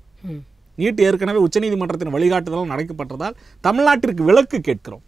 நீட் ஏற்கனவே உச்சநீதிமன்றத்தின் வழிகாட்டுதலால் நடக்கப்பட்டதால் தமிழ்நாட்டிற்கு விலக்கு கேட்கிறோம்.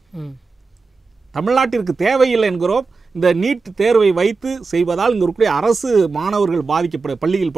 தமிழ்நாட்டிற்கு தேவையில்லை என்கிறோம். இந்த நீட் தேர்வை வைத்து செய்வதால் இங்க இருக்கக்கூடிய அரசு மாணவர்கள் பாதிக்கப்பட பள்ளியில்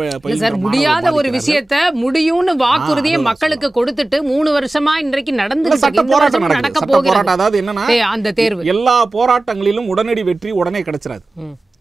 சார் முடியாத ஒரு. விஷயத்த முடியும்னு வாக்குறுதியை மக்களுக்கு கொடுத்துட்டு மூணு வருஷமா இன்றைக்கு நடந்து சட்ட போராட்டம் நடக்க போராட்டம். அதாவது என்னன்னா அந்த தேர்வு. எல்லா போராட்டங்களிலும் உடனடி வெற்றி உடனே கிடைச்சிடாது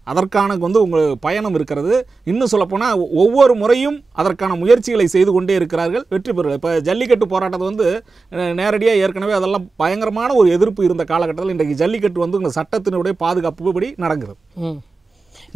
அதற்கான வந்து உங்கள் பயணம் இருக்கிறது. இன்னும் சொல்லப்போனால் ஒவ்வொரு முறையும் அதற்கான முயற்சிகளை செய்து கொண்டே இருக்கிறார்கள். வெற்றி பெறுவது இப்போ ஜல்லிக்கட்டு போராட்டத்தை வந்து நேரடியாக ஏற்கனவே அதெல்லாம் பயங்கரமான ஒரு எதிர்ப்பு இருந்த காலகட்டத்தில் இன்றைக்கு ஜல்லிக்கட்டு வந்து உங்க சட்டத்தினுடைய பாதுகாப்புபடி நடக்குது. ம்.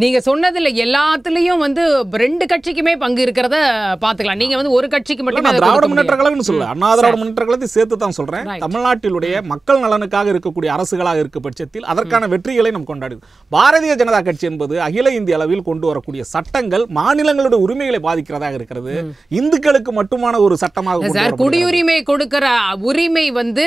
நீங்க சொன்னதுல எல்லாத்துலயும் வந்து ரெண்டு கட்சிக்குமே பங்கு இருக்கிறத பாத்துக்கலாம் நீங்க வந்து ஒரு கட்சிக்கு மட்டுமே திராவிட முன்னேற்ற. கழகம்னு சொல்ல அண்ணா திராவிட முன்னேற்ற கழகத்தை சேர்த்து தான் சொல்றேன். தமிழ்நாட்டிலுடைய மக்கள் நலனுக்காக இருக்கக்கூடிய அரசுகளாக இருக்க பட்சத்தில் அதற்கான வெற்றிகளை நாம் கொண்டாடுது. பாரதிய ஜனதா கட்சி என்பது அகில இந்திய அளவில் கொண்டு வரக்கூடிய சட்டங்கள் மாநிலங்களுடைய உரிமைகளை பாதிக்கிறதாக இருக்கிறது. இந்துக்களுக்கு மட்டுமான ஒரு சட்டமாக சார். குடியுரிமை கொடுக்கிற உரிமை வந்து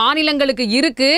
மாநிலங்களுக்கு இருக்கு.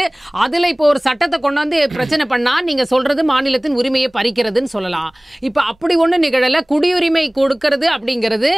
அதுல இப்போ ஒரு சட்டத்தை கொண்டாந்து பிரச்சனை பண்ணா நீங்க சொல்றது மாநிலத்தின் உரிமையை பறிக்கிறதுன்னு சொல்லலாம். இப்ப அப்படி ஒண்ணு நிகழல. குடியுரிமை கொடுக்கிறது அப்படிங்கிறது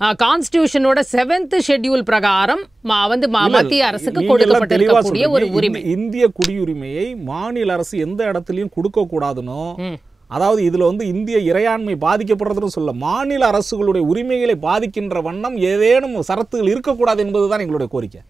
கான்ஸ்டிடியூஷனோட செவன்த் ஷெட்யூல் பிரகாரம் வந்து மத்திய அரசுக்கு கொடுக்கப்பட்டிருக்கக்கூடிய ஒரு. உரிமை. இந்தி- இந்திய குடியுரிமையை மாநில அரசு எந்த இடத்துலயும் கொடுக்க கூடாதுனோ ம். அதாவது இதுல வந்து இந்திய இறையாண்மை பாதிக்கப்படுறதுன்னு சொல்ல மாநில அரசுகளுடைய உரிமைகளை பாதிக்கின்ற வண்ணம் ஏதேனும் சரத்துகள் இருக்கக்கூடாது என்பதுதான் எங்களுடைய கோரிக்கை.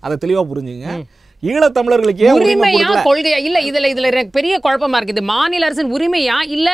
அதை தெளிவா புரிஞ்சுங்க. ஈழத்தமிழர்களுக்கு உரிமையா? கொள்கையா? இல்ல இதுல இதுல பெரிய குழப்பமா இருக்குது. மாநில அரசின் உரிமையா? இல்ல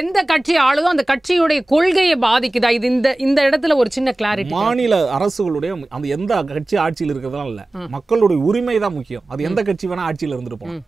எந்த கட்சி ஆளுதோ அந்த கட்சியுடைய கொள்கையை பாதிக்குதா? இது இந்த இந்த இடத்துல ஒரு சின்ன கிளாரிட்டி மாநில அரசுகளுடைய அந்த எந்த கட்சி ஆட்சியில் இருக்கிறதெல்லாம் இல்ல. மக்களுடைய உரிமை தான் முக்கியம். அது எந்த கட்சி வேணா ஆட்சியில் இருந்துட்டு போகலாம்.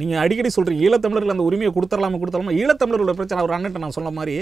நீங்க அடிக்கடி சொல்றீங்க ஈழத்தமிழர்கள் அந்த உரிமையை கொடுத்துடலாமா கொடுத்துடலாமா? ஈழத்தமிழர்களோட பிரச்சனை அவர் அண்ணன் நான் சொன்ன மாதிரி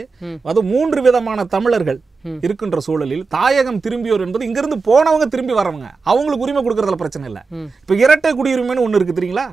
அது மூன்று விதமான தமிழர்கள் இருக்கின்ற சூழலில் தாயகம் திரும்பியோர் என்பது இங்கிருந்து போனவங்க திரும்பி வரவங்க. அவங்களுக்கு உரிமை கொடுக்கறதுல பிரச்சனை இல்லை. இப்ப இரட்டை குடியுரிமைன்னு ஒண்ணு இருக்கு தெரியுங்களா?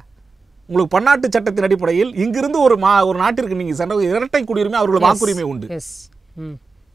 உங்களுக்கு பன்னாட்டு சட்டத்தின் அடிப்படையில் இங்கிருந்து ஒரு மா ஒரு நாட்டிற்கு நீங்க சென்ற இரட்டை குடியுரிமை அவர்களுக்கு வாக்குரிமை உண்டு.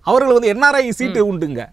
அவர்கள் வந்து என்ஆர்ஐ சீட்டு உண்டுங்க.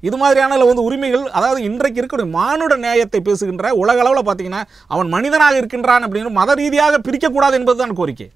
இது மாதிரியான வந்து உரிமைகள் அதாவது இன்றைக்கு இருக்கக்கூடிய மானுட நியாயத்தை பேசுகின்ற உலக அளவில் பார்த்தீங்கன்னா அவன் மனிதனாக இருக்கின்றான் அப்படின்னு மத ரீதியாக பிரிக்கக்கூடாது என்பதுதான் கோரிக்கை.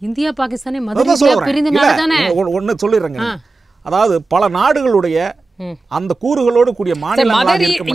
இந்தியா பாகிஸ்தானே மத அதான் ரீதியா சொல்ல வரேன். பிரிந்த இல்ல, நாடு தானே ஒ- ஒண்ணு சொல்லிடுறேங்க. அதாவது பல நாடுகளுடைய. அந்த கூறுகளோடு கூடிய.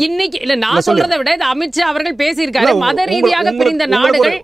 இன்னைக்கு இல்ல நான். சொல்றதை விட இது அமித்ஷா அவர்கள் பேசியிருக்காரு. மத ரீதியாக பிரிந்த நாடுகள்.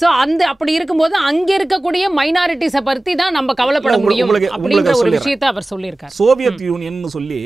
சோ அந்த அப்படி இருக்கும்போது அங்க இருக்கக்கூடிய மைனாரிட்டிஸ பத்தி தான் நம்ம கவலைப்பட முடியும் உங்களுக்கு ஒரு. விஷயத்தை அவர் சொல்லியிருக்காரு. சோவியத் யூனியன் சொல்லி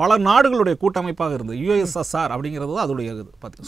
பல நாடுகளுடைய கூட்டமைப்பாக இருந்தது. யுஎஸ்எஸ்ஆர் அப்படிங்கிறது அதோடைய.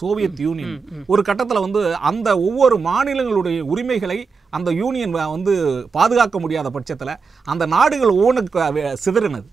சோவியத் யூனியன் ஒரு கட்டத்துல வந்து அந்த ஒவ்வொரு மாநிலங்களுடைய உரிமைகளை அந்த யூனியன் வந்து பாதுகாக்க முடியாத பட்சத்துல அந்த நாடுகள் ஒவ்வொன்றுக்கு சிதறினது.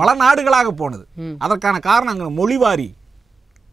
பல நாடுகளாக போனது. அதற்கான காரணம் அங்க மொழிவாரி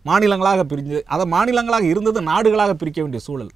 மாநிலங்களாக பிரிஞ்சு அதை மாநிலங்களாக இருந்தது நாடுகளாக பிரிக்க வேண்டிய சூழல்.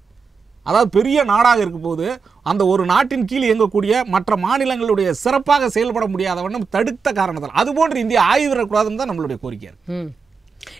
அதாவது பெரிய நாடாக இருக்கும் போது அந்த ஒரு நாட்டின் கீழ் இயங்கக்கூடிய மற்ற மாநிலங்களுடைய சிறப்பாக செயல்பட முடியாத வண்ணம் தடுத்த காரணத்தால். அதுபோன்று இந்தியா ஆய்விடக்கூடாதுன்னு தான் நம்மளுடைய கோரிக்கை.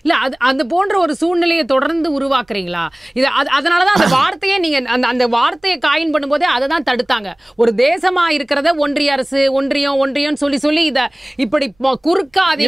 இல்ல அது அந்த போன்ற ஒரு சூழ்நிலையை தொடர்ந்து உருவாக்குறீங்களா? இது அது அதனாலதான் அந்த வார்த்தையை நீங்க அந்த அந்த வார்த்தையை காயின் பண்ணும்போதே அதை தான் தடுத்தாங்க. ஒரு தேசமா இருக்கிறத ஒன்றிய அரசு ஒன்றியம் ஒன்றியம் சொல்லி சொல்லி இத இப்படி குறுக்காதீங்க.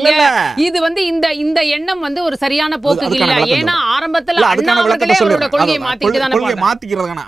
இது வந்து இந்த இந்த எண்ணம் வந்து ஒரு சரியான போக்கு இல்ல. ஏன்னா. ஆரம்பத்துல அவர்களே. கொள்கையை கொள்கை- தானே கொள்கையை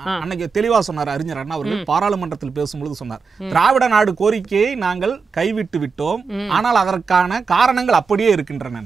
அன்னைக்கு தெளிவா சொன்னார் அறிஞர் அண்ணா அவர்கள். பாராளுமன்றத்தில் பேசும்பொழுது சொன்னார். திராவிட நாடு கோரிக்கையை நாங்கள் கைவிட்டு விட்டோம். ஆனால் அதற்கான காரணங்கள் அப்படியே இருக்கின்றன.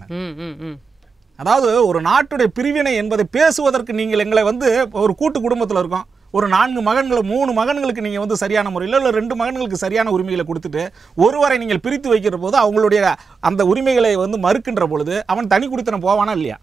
அதாவது ஒரு நாட்டுடைய பிரிவினை என்பதை பேசுவதற்கு நீங்கள் எங்களை வந்து ஒரு கூட்டு குடும்பத்தில் இருக்கோம். ஒரு நான்கு மகன்கள் மூணு மகன்களுக்கு நீங்கள் வந்து சரியான முறையில் இல்லை ரெண்டு மகன்களுக்கு சரியான உரிமைகளை கொடுத்துட்டு ஒருவரை நீங்கள் பிரித்து வைக்கிற போது அவங்களுடைய அந்த உரிமைகளை வந்து மறுக்கின்ற பொழுது அவன் தனி குடித்தனம் போவானா இல்லையா.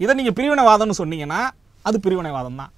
இதை நீங்கள் பிரிவினைவாதம்னு சொன்னீங்கன்னா அது பிரிவினைவாதம் தான்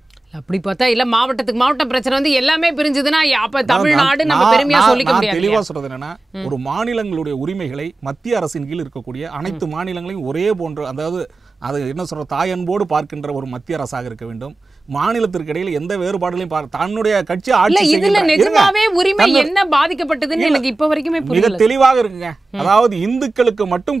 அப்படி பார்த்தா இல்ல மாவட்டத்துக்கு மாவட்டம் பிரச்சனை வந்து எல்லாமே பிரிஞ்சதுன்னா அப்ப தமிழ்நாடு நம்ம பெருமையா சொல்லிக்க முடியாது தெளிவா? சொல்றது என்னன்னா ஒரு மாநிலங்களுடைய உரிமைகளை மத்திய அரசின் கீழ் இருக்கக்கூடிய அனைத்து மாநிலங்களையும் ஒரே போன்று அதாவது அது என்ன சொல்ற தாயன்போடு பார்க்கின்ற ஒரு மத்திய அரசாக இருக்க வேண்டும். மாநிலத்திற்கு இடையில் எந்த வேறுபாடுகளையும் பார் தன்னுடைய கட்சி ஆட்சி இதுல. நிஜமாவே உரிமை என்ன பாதிக்கப்பட்டதுன்னு எனக்கு இப்ப வரைக்குமே மிக தெளிவாக இருக்குங்க. அதாவது இந்துக்களுக்கு மட்டும்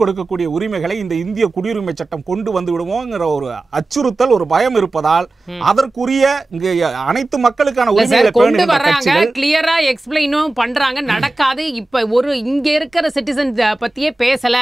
கொடுக்கக்கூடிய உரிமைகளை இந்த இந்திய குடியுரிமை சட்டம் கொண்டு வந்து விடுவோங்கிற ஒரு அச்சுறுத்தல் ஒரு பயம் இருப்பதால் அதற்குரிய இங்க அனைத்து மக்களுக்கான உரிமைகளை கொண்டு வர்றாங்க கிளியரா எக்ஸ்பிளைனும் பண்றாங்க நடக்காது. இப்ப ஒரு இங்க இருக்கிற சிட்டிசன் பத்தியே பேசல.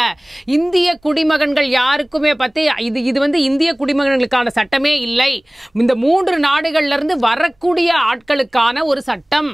இந்திய குடிமகன்கள் யாருக்குமே பத்தி இது இது வந்து இந்திய குடிமகன்களுக்கான சட்டமே இல்லை. இந்த மூன்று நாடுகள்ல இருந்து வரக்கூடிய ஆட்களுக்கான ஒரு சட்டம்.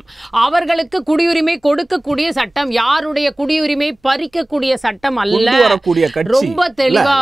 அவர்களுக்கு குடியுரிமை கொடுக்கக்கூடிய சட்டம். யாருடைய குடியுரிமை பறிக்கக்கூடிய சட்டம் அல்ல. வரக்கூடிய ரொம்ப தெளிவா.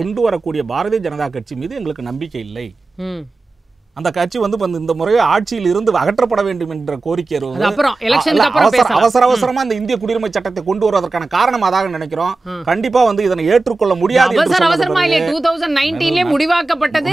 கொண்டு வரக்கூடிய பாரதிய ஜனதா கட்சி மீது எங்களுக்கு நம்பிக்கை இல்லை. அந்த கட்சி வந்து இந்த முறை ஆட்சியில் இருந்து அகற்றப்பட வேண்டும் என்ற கோரிக்கை அவசர- அவசரமா இந்த இந்திய குடியுரிமை சட்டத்தை கொண்டு வருவதற்கான காரணம் அதாக நினைக்கிறோம். கண்டிப்பா வந்து இதனை ஏற்றுக்கொள்ள முடியாது அவசர சொன்னது அவசரமா இல்ல பிறகு டூ தௌசண்ட் நைன்டீன்லயே முடிவாக்கப்பட்டது?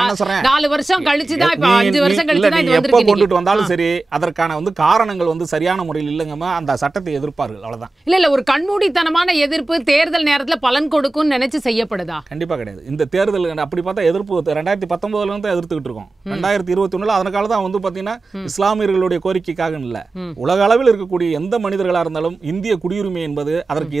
நாலு வருஷம் கழிச்சு தான் இப்ப அஞ்சு வருஷம் கழிச்சு தான் எப்ப கொண்டுட்டு. வந்தாலும் சரி அதற்கான வந்து காரணங்கள் வந்து சரியான முறையில் இல்லைங்கம்மா அந்த சட்டத்தை எதிர்ப்பார்கள். அவ்வளவுதான். இல்ல இல்ல ஒரு கண்மூடித்தனமான எதிர்ப்பு தேர்தல் நேரத்துல பலன் கொடுக்கும்னு நினைச்சு செய்யப்படுதா? கண்டிப்பா கிடையாது. இந்த தேர்தல் அப்படி பார்த்தா எதிர்ப்பு ரெண்டாயிரத்தி பத்தொன்பதுல இருந்து எதிர்த்துக்கிட்டு இருக்கோம். ரெண்டாயிரத்தி இருபத்தி ஒண்ணுல அதனால தான் வந்து பாத்தீங்கன்னா இஸ்லாமியர்களுடைய கோரிக்கைக்காக இல்ல. உலக அளவில் இருக்கக்கூடிய எந்த மனிதர்களா இருந்தாலும் இந்திய குடியுரிமை என்பது அதற்கு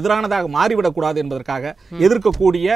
எதிரானதாக மாறிவிடக் கூடாது என்பதற்காக எதிர்க்கக்கூடிய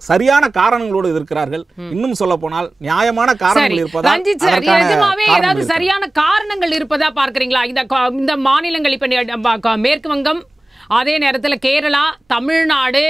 சரியான காரணங்களோடு எதிர்க்கிறார்கள். இன்னும் சொல்ல போனால் நியாயமான காரணங்கள் அதற்கான நிஜமாவே ஏதாவது. சரியான காரணங்கள் இருப்பதா பார்க்கறீங்களா? இந்த இந்த மாநிலங்கள் இப்ப மேற்கு வங்கம் அதே நேரத்துல கேரளா தமிழ்நாடு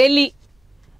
டெல்லி.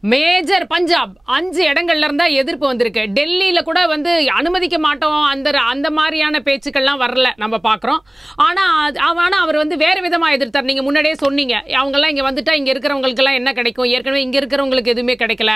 மேஜர் பஞ்சாப். அஞ்சு இடங்கள்ல இருந்தா எதிர்ப்பு வந்திருக்கு. டெல்லியில கூட வந்து அனுமதிக்க மாட்டோம். அந்த அந்த மாதிரியான பேச்சுக்கள்லாம் வரல நம்ம பாக்குறோம். ஆனா ஆனா அவர் வந்து வேற விதமா எதிர்த்தார். நீங்க முன்னாடியே சொன்னீங்க. அவங்க எல்லாம் இங்க வந்துட்டா இங்க இருக்கிறவங்களுக்கு எல்லாம் என்ன கிடைக்கும்? ஏற்கனவே இங்க இருக்கிறவங்களுக்கு எதுவுமே கிடைக்கல.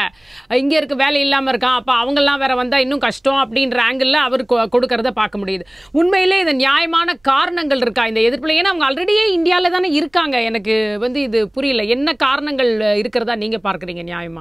இங்க இருக்க வேலை இல்லாம இருக்கான். அப்ப அவங்க எல்லாம் வேற வந்தா இன்னும் கஷ்டம் அப்படின்ற ஆங்கிள் அவர் கொ- கொடுக்கறத பார்க்க முடியுது. உண்மையிலே இது நியாயமான காரணங்கள் இருக்கா இந்த எதிர்ப்புல? ஏன்னா அவங்க ஆல்ரெடியே இந்தியாவில தானே இருக்காங்க. எனக்கு வந்து இது புரியல. என்ன காரணங்கள் இருக்கிறதா நீங்க பார்க்குறீங்க நியாயம்?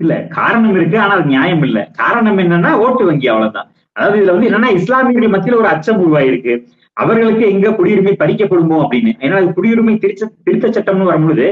இல்ல காரணம் இருக்கு ஆனா அது நியாயம் இல்ல. காரணம் என்னன்னா ஓட்டு வங்கி அவ்வளவுதான். அதாவது இதுல வந்து என்னன்னா இஸ்லாமியர்கள் மத்தியில ஒரு அச்சம் உருவாயிருக்கு. அவர்களுக்கு எங்க குடியுரிமை பறிக்கப்படுமோ அப்படின்னு. ஏன்னா அது குடியுரிமை திருச்ச திருத்த சட்டம்னு வரும்பொழுது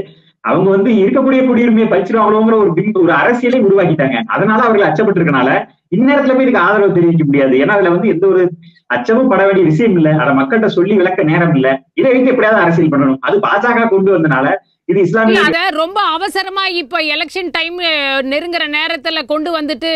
அவங்க வந்து இருக்கக்கூடிய குடியுரிமையை பறிச்சிருவாங்களோங்கிற ஒரு பிம்பு ஒரு அரசியலை உருவாக்கிட்டாங்க. அதனால அவர்கள் அச்சப்பட்டு இருக்கனால இந்நேரத்துல போய் இதுக்கு ஆதரவு தெரிவிக்க முடியாது. ஏன்னா அதுல வந்து எந்த ஒரு அச்சமும் பட வேண்டிய விஷயம் இல்ல. அதை மக்கள்கிட்ட சொல்லி விளக்க நேரம் இல்ல. இதை வைத்து எப்படியாவது அரசியல் பண்ணணும். அது பாஜக கொண்டு வந்தனால இது இஸ்லாமிய அத ரொம்ப அவசரமா இப்ப எலெக்ஷன் டைம் நெருங்குற நேரத்துல கொண்டு வந்துட்டு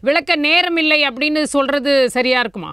விளக்க நேரம் இல்லை அப்படின்னு சொல்றது சரியா இருக்குமா?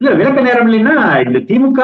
இல்ல விளக்க நேரம் இல்லைன்னா இந்த திமுக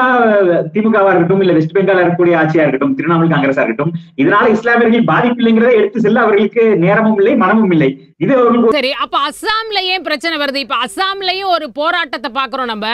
திமுகவா இருக்கட்டும் இல்ல வெஸ்ட் பெங்கால் இருக்கக்கூடிய ஆட்சியா இருக்கட்டும் திரிணாமுல் காங்கிரஸா இருக்கட்டும் இதனால இஸ்லாமியர்கள் பாதிப்பு இல்லைங்கிறத எடுத்து செல்ல அவர்களுக்கு நேரமும் இல்லை மனமும் இல்லை. இது சரி அப்ப அஸ்ஸாம்ல ஏன் பிரச்சனை வருது? இப்ப அஸ்ஸாம்லயும் ஒரு போராட்டத்தை பாக்குறோம் நம்ம.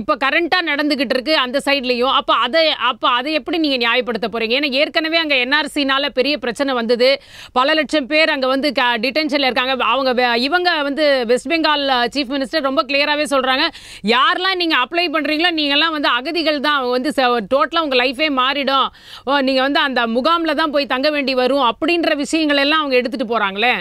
இப்ப கரண்டா நடந்துகிட்டு இருக்கு அந்த சைட்லயும் அப்ப அதை அப்ப அதை எப்படி நீங்க நியாயப்படுத்த போறீங்க? ஏன்னா ஏற்கனவே அங்க என்ஆர்சினால பெரிய பிரச்சனை வந்தது. பல லட்சம் பேர் அங்க வந்து டிடென்ஷன்ல இருக்காங்க. அவங்க இவங்க வந்து வெஸ்ட் பெங்கால் சீஃப் மினிஸ்டர் ரொம்ப கிளியராகவே சொல்றாங்க. யாரெல்லாம் நீங்க அப்ளை பண்ணுறீங்களோ நீங்க எல்லாம் வந்து அகதிகள் தான். வந்து டோட்டலா உங்க லைஃபே மாறிடும். ஓ, நீங்க வந்து அந்த முகாமில் தான் போய் தங்க வேண்டி வரும் அப்படின்ற விஷயங்கள் எல்லாம் அவங்க எடுத்துட்டு போறாங்களே?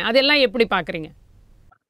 அதெல்லாம் எப்படி பாக்குறீங்க?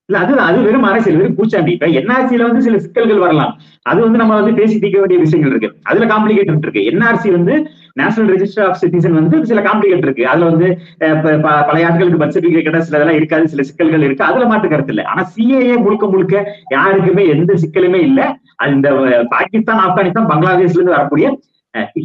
இல்ல அது அது வெறும் அரசியல் வெறும் பூச்சாண்டி. இப்ப என்ஆர்சியில வந்து சில சிக்கல்கள் வரலாம். அது வந்து நம்ம வந்து பேசி தீர்க்க வேண்டிய விஷயங்கள் இருக்கு. அதுல காம்ப்ளிகேட் இருக்கு. என்ஆர்சி வந்து நேஷனல் ரெஜிஸ்டர் ஆஃப் சிட்டிசன் வந்து சில காம்ப்ளிகேட் இருக்கு. அதுல வந்து ப- பழைய ஆட்களுக்கு பர்த் சர்டிபிகேட் சில இதெல்லாம் இருக்காது. சில சிக்கல்கள் இருக்கு. அதுல மாட்டு கருத்து இல்ல. ஆனா சிஏஏ முழுக்க முழுக்க யாருக்குமே எந்த சிக்கலுமே இல்ல. அந்த இந்த பாகிஸ்தான் ஆப்கானிஸ்தான் பங்களாதேஷ்ல இருந்து வரக்கூடிய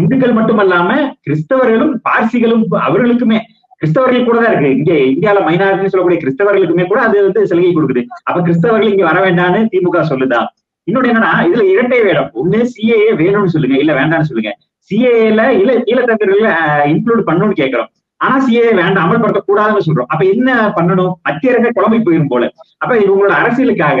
இந்துக்கள் மட்டுமல்லாம கிறிஸ்தவர்களும் பார்சிகளும் அவர்களுக்குமே கிறிஸ்தவர்கள் கூட தான் இருக்கு. இங்க இந்தியால மைனாரிட்டி சொல்லக்கூடிய கிறிஸ்தவர்களுக்குமே கூட அது வந்து சலுகை கொடுக்குது. அப்ப கிறிஸ்தவர்கள் இங்க வர வேண்டாம்னு திமுக சொல்லுதா? இன்னொன்னு என்னன்னா இதுல இரட்டை வேடம். ஒண்ணு சிஏஏ வேணும்னு சொல்லுங்க இல்ல வேண்டாம்னு சொல்லுங்க. சிஏல இல்ல ஈழத்தமிழர்கள் இன்க்ளூட் பண்ணணும்னு கேட்கிறோம் ஆனா சிஏஏ வேண்டாம் அமல்படுத்த கூடாதுன்னு சொல்றோம். அப்ப என்ன பண்ணணும்? மத்திய அரசு குழம்பு போயிடும் போல. அப்ப இவங்களோட அரசியலுக்காக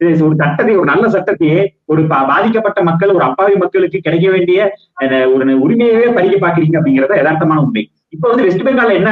ஒரு சட்டத்தை ஒரு நல்ல சட்டத்தையே ஒரு பா- பாதிக்கப்பட்ட மக்கள் ஒரு அப்பாவி மக்களுக்கு கிடைக்க வேண்டிய ஒரு உரிமையவே பறிக்க பாக்குறீங்க அப்படிங்கறத யதார்த்தமான உண்மை. இப்ப வந்து வெஸ்ட் பெங்கால்ல என்ன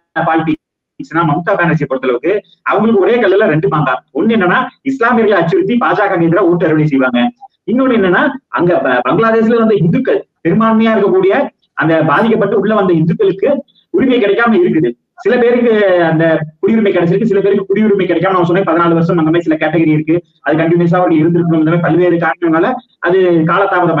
பாலிட்டிக்ஸ்னா மம்தா பானர்ஜியை பொறுத்தளவுக்கு அவங்களுக்கு ஒரே கல்லுல ரெண்டு மாங்கா ஒண்ணு என்னன்னா இஸ்லாமியர்களை அச்சுறுத்தி பாஜக எதிராக ஓட்டு அறுவடை செய்வாங்க. இன்னொன்னு என்னன்னா அங்க பங்களாதேஷ்ல வந்த இந்துக்கள் பெரும்பான்மையா இருக்கக்கூடிய அந்த பாதிக்கப்பட்டு உள்ள வந்த இந்துக்களுக்கு உரிமை கிடைக்காம இருக்குது. சில பேருக்கு அந்த குடியுரிமை கிடைச்சிருக்கு சில பேருக்கு குடியுரிமை கிடைக்காம நான் சொன்னேன் பதினாலு வருஷம் அந்த மாதிரி சில கேட்டகரி இருக்கு. அது கண்டினியூஸா அவர்கள் இருந்திருக்கணும் இந்த மாதிரி பல்வேறு காரணங்களால அது காலதாமதம்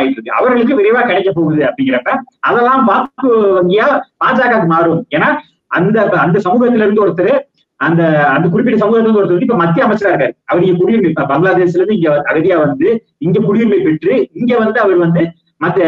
ஆயிட்டு இருக்கு அவர்களுக்கு விரைவா கிடைக்க போகுது அப்படிங்கிறப்ப அதெல்லாம் வாக்கு வங்கியா பாஜக மாறும். ஏன்னா அந்த அந்த சமூகத்தில இருந்து ஒருத்தர் அந்த அந்த குறிப்பிட்ட சமூகத்துல இருந்து ஒருத்தர் இப்ப மத்திய அமைச்சரா இருக்காரு. அவர் இங்க குடியுரிமை பங்களாதேஷ்ல இருந்து இங்க அகதியா வந்து இங்க குடியுரிமை பெற்று இங்க வந்து அவர் வந்து மத்த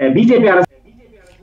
பிஜேபி அரசு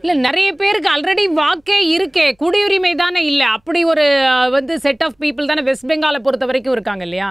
இல்லை நிறைய பேருக்கு ஆல்ரெடி வாக்கே இருக்கே. குடியுரிமை தானே இல்லை. அப்படி ஒரு வந்து செட் ஆஃப் பீப்புள் தானே வெஸ்ட் பெங்காலை பொறுத்த வரைக்கும் இருக்காங்க இல்லையா?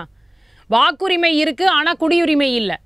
வாக்குரிமை இருக்கு ஆனா குடியுரிமை இல்லை.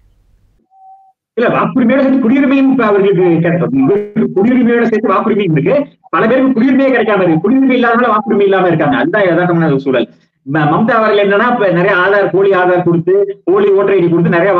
இல்ல வாக்குரிமையோட சேர்த்து குடியுரிமையும் அவர்களுக்கு கிடைக்கும். குடியுரிமையோட சேர்த்து வாக்குரிமையும் இருக்கு. பல பேருக்கு குடியுரிமையே கிடைக்காம இருக்கு. குடியுரிமை இல்லாதவங்க வாக்குரிமை இல்லாம இருக்காங்க. அதுதான் யதார்த்தமான சூழல். மம்தா அவர்கள் என்னன்னா இப்ப நிறைய ஆதார் போலி ஆதார் கொடுத்து போலி ஓட்டர் ஐடி கொடுத்து நிறைய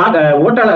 ஓட்டர்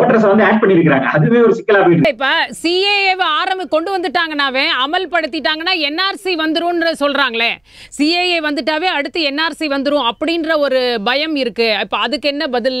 ஓட்டர்ஸ் வந்து ஆட் பண்ணிருக்காங்க அதுவே ஒரு சிக்கலா போயிட்டு. இப்ப சிஏஏவை ஆரம்பி கொண்டு வந்துட்டாங்கனாவே அமல்படுத்திட்டாங்கன்னா என்ஆர்சி வந்துரும்ன்ற சொல்றாங்களே. சிஏஏ வந்துட்டாவே அடுத்து என்ஆர்சி வந்துரும் அப்படின்ற ஒரு பயம் இருக்கு. இப்ப அதுக்கு என்ன பதில்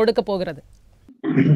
கொடுக்க போகிறது?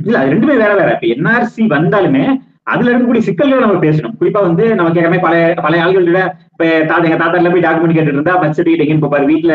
இல்ல ரெண்டுமே வேற வேற. இப்ப என்ஆர்சி வந்தாலுமே அதுல இருக்கக்கூடிய சிக்கல்களை நம்ம பேசணும். குறிப்பா வந்து நம்ம கேட்காம பழைய பல ஆள்களோட இப்ப தாத்தா எங்க தாத்தா போய் டாக்குமெண்ட் கேட்டு இருந்தா பர்த் சர்டிஃபிகேட் போப்பாரு. வீட்டுல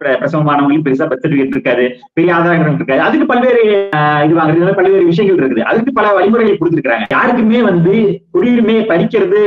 பிரசவமானவங்களையும் பெருசா பர்த் சர்டிஃபிகேட் இருக்காது. பெரிய ஆதாரங்கள் இருக்காது. அதுக்கு பல்வேறு இது வாங்குறது பல்வேறு விஷயங்கள் இருக்குது. அதுக்கு பல வழிமுறைகள் கொடுத்துருக்காங்க யாருக்குமே வந்து குடியுரிமையை பறிக்கிறது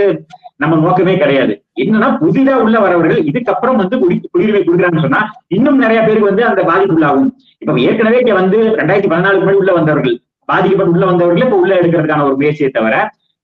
நம்ம நோக்கமே கிடையாது. என்னன்னா புதிதா உள்ள வரவர்கள் இதுக்கப்புறம் வந்து குடி குடியுரிமை கொடுக்குறாங்கன்னு சொன்னா இன்னும் நிறைய பேருக்கு வந்து அந்த பாதிப்பு உள்ளாகும். இப்ப ஏற்கனவே வந்து ரெண்டாயிரத்தி பதினாலுக்கு முன்னாடி உள்ள வந்தவர்கள் பாதிக்கப்பட்டு உள்ள வந்தவர்களே இப்ப உள்ள எடுக்கிறதுக்கான ஒரு முயற்சியை தவிர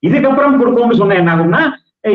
இதுக்கப்புறம் கொடுப்போம்னு சொன்னா என்ன ஆகும்னா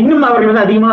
இன்னும் அவர்கள் வந்து அதிகமா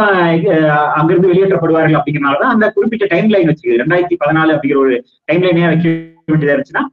அங்கிருந்து வெளியேற்றப்படுவார்கள் அப்படிங்கிறனாலதான் அந்த குறிப்பிட்ட டைம் லைன் வச்சு ரெண்டாயிரத்தி பதினாலு அப்படிங்கிற ஒரு டைம் லைனே வைக்க வேண்டியதா இருந்துச்சுன்னா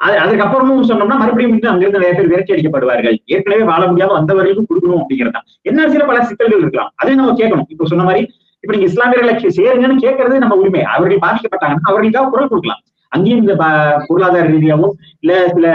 அது அதுக்கப்புறமும் சொன்னோம்னா மறுபடியும் வந்து அங்கிருந்து நிறைய பேர் விரட்டி அடிக்கப்படுவார்கள். ஏற்கனவே வாழ முடியாம வந்தவர்களுக்கும் கொடுக்கணும் அப்படிங்கிறது தான் சில பல சிக்கல்கள் இருக்கலாம். அதையும் நம்ம கேட்கணும். இப்ப சொன்ன மாதிரி இப்ப நீங்க இஸ்லாமியர்களை சேருங்கன்னு கேட்கறது நம்ம உரிமை. அவர்கள் பாதிக்கப்பட்டாங்கன்னா அவர்களுக்காக குரல் கொடுக்கலாம். அங்கேயும் இந்த பொருளாதார ரீதியாகவும் இல்ல சில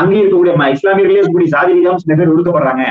அங்கேயும் இருக்கக்கூடிய இஸ்லாமியர்களே இருக்கக்கூடிய சாதி ரீதியாகவும் சில பேர் ஒடுக்கப்படுறாங்க.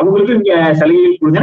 அவங்களுக்கும் இங்க சலுகைகள் கொடுங்க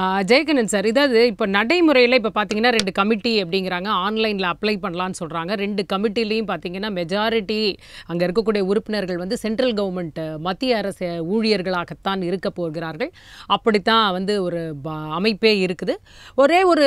ஜெயகண்ணன் சார் இதாவது இப்போ நடைமுறையில் இப்போ பார்த்தீங்கன்னா ரெண்டு கமிட்டி அப்படிங்கிறாங்க. ஆன்லைனில் அப்ளை பண்ணலான்னு சொல்கிறாங்க ரெண்டு கமிட்டிலையும் பார்த்தீங்கன்னா மெஜாரிட்டி அங்கே இருக்கக்கூடிய உறுப்பினர்கள் வந்து சென்ட்ரல் கவர்மெண்ட் மத்திய அரசு ஊழியர்களாகத்தான் இருக்க போகிறார்கள். அப்படித்தான் வந்து ஒரு ப- அமைப்பே இருக்குது. ஒரே ஒரு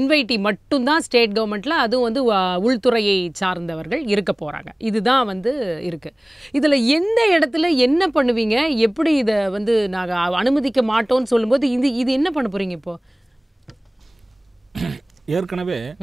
இன்வைட்டி மட்டும்தான் ஸ்டேட் கவர்மெண்ட்டில் அதுவும் வந்து உள்துறையை சார்ந்தவர்கள் இருக்க போகிறாங்க இதுதான் வந்து இருக்குது இதில் எந்த இடத்துல என்ன பண்ணுவீங்க? எப்படி இதை வந்து நாங்கள் அனுமதிக்க மாட்டோம்னு சொல்லும்போது இது இது என்ன பண்ண போறீங்க இப்போ? ஏற்கனவே.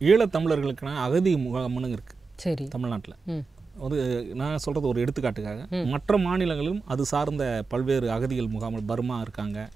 ஈழத்தமிழர்களுக்கான அகதி முகாம்னு இருக்கு. சரி. தமிழ்நாட்டில். ஒரு நான் சொல்றது ஒரு எடுத்துக்காட்டுக்காக. மற்ற மாநிலங்களிலும் அது சார்ந்த பல்வேறு அகதிகள் முகாம்கள் பர்மா இருக்காங்க.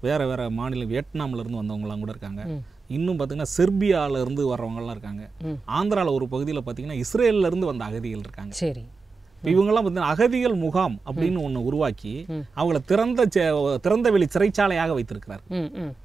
வேற வேற மாநிலம் வியட்நாம்ல இருந்து வந்தவங்கலாம் கூட இருக்காங்க. இன்னும் பார்த்தீங்கன்னா செர்பியால இருந்து வர்றவங்கலாம் இருக்காங்க. ம். ஆந்திரால ஒரு பகுதியில் பார்த்தீங்கன்னா இஸ்ரேல்ல இருந்து வந்த அகதிகள் இருக்காங்க. சரி. இவங்கெல்லாம் பார்த்தீங்கன்னா அகதிகள் முகாம் அப்படின்னு ஒண்ணு உருவாக்கி. அவங்கள திறந்த திறந்த வெளி சிறைச்சாலையாக வைத்திருக்கிறார்.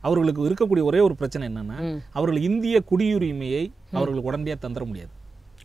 அவர்களுக்கு இருக்கக்கூடிய ஒரே ஒரு பிரச்சனை என்னன்னா. அவர்கள் இந்திய குடியுரிமையை அவர்களுக்கு உடனடியாக தந்துட முடியாது.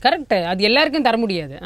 கரெக்ட் அது எல்லாருக்கும் தர முடியாது.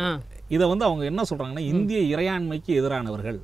இதை வந்து அவங்க என்ன சொல்றாங்கன்னா இந்திய இறையாண்மைக்கு எதிரானவர்கள்.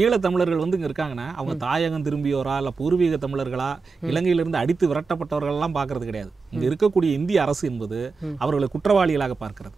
ஈழத்தமிழர்கள் வந்து இங்க இருக்காங்கன்னா அவங்க தாயகம் திரும்பியோரா இல்ல பூர்வீக தமிழர்களா இலங்கையிலிருந்து அடித்து விரட்டப்பட்டவர்கள் எல்லாம் பார்க்கறது கிடையாது. இங்க இருக்கக்கூடிய இந்திய அரசு என்பது அவர்களை குற்றவாளிகளாக பார்க்கிறது.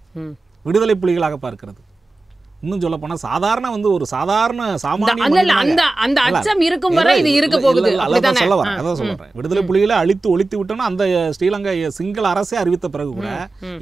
விடுதலை புலிகளாக பார்க்கிறது. இன்னும் சொல்ல போனா சாதாரண வந்து ஒரு சாதாரண சாமானிய அந்த அந்த அச்சம் இருக்கும் வரை இது இருக்க போகுது. அதான் சொல்ல வரேன் அதான் சொல்ல வரேன். விடுதலை புலிகளை அழித்து ஒழித்து விட்டோம்னா அந்த ஸ்ரீலங்கா சிங்கள அரசே அறிவித்த பிறகு கூட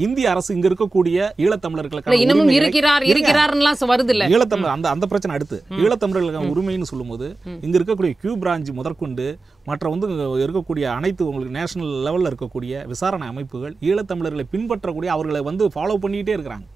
இந்திய அரசு இங்க இருக்கக்கூடிய இல்ல ஈழத்தமிழர்களுக்கான இன்னமும் இருக்கிறார். இருக்கிறார்லாம் வருது இல்ல ஈழத்தமிழர் அந்த அந்த பிரச்சனை அடுத்து. ஈழத்தமிழர்களுக்கான உரிமைன்னு சொல்லும்போது இங்க இருக்கக்கூடிய கியூ பிரான்ச் முதற்கொண்டு மற்ற வந்து இருக்கக்கூடிய அனைத்து உங்களுக்கு நேஷனல் லெவல்ல இருக்கக்கூடிய விசாரணை அமைப்புகள் ஈழத்தமிழர்களை பின்பற்றக்கூடிய அவர்களை வந்து ஃபாலோ பண்ணிக்கிட்டே இருக்கிறாங்க.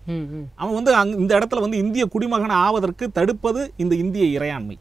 அவன் வந்து இந்த இடத்துல வந்து இந்திய குடிமகன் ஆவதற்கு தடுப்பது இந்த இந்திய இறையாண்மை.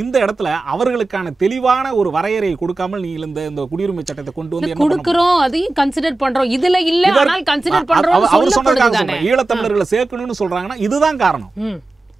இந்த இடத்துல அவர்களுக்கான தெளிவான ஒரு வரையறையை கொடுக்காமல் நீ இந்த இந்த குடியுரிமை சட்டத்தை கொண்டு வந்து கொடுக்கறோம் அதையும் கன்சிடர் பண்றோம். இதுல இல்ல ஆனால் கன்சிடர் பண்றோம் அவர் சொன்னதுக்காக ஈழத்தமிழர்களை சேர்க்கணும்னு சொல்றாங்கன்னா இதுதான் காரணம்.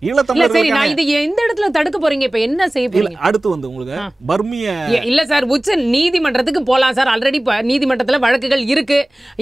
இல்ல சரி நான் இது எந்த இடத்துல தடுக்க போறீங்க இப்ப என்ன செய்ய போறீங்க? அடுத்து வந்து உங்களுக்கு பர்மிய இல்ல சார் உச்ச நீதிமன்றத்துக்கு போலாம் சார். ஆல்ரெடி நீதிமன்றத்துல வழக்குகள் இருக்கு.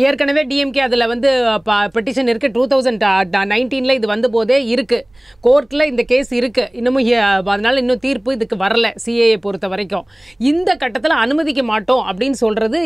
ஏற்கனவே டிஎம்கே அதுல வந்து பெட்டிஷன் இருக்கு. டூ தௌசண்ட் நைன்டீன்ல இது வந்த போதே இருக்கு. கோர்ட்ல இந்த கேஸ் இருக்கு. இன்னமும் அதனால இன்னும் தீர்ப்பு இதுக்கு வரல சிஏஏ பொறுத்த வரைக்கும். இந்த கட்டத்துல அனுமதிக்க மாட்டோம் அப்படின்னு சொல்றது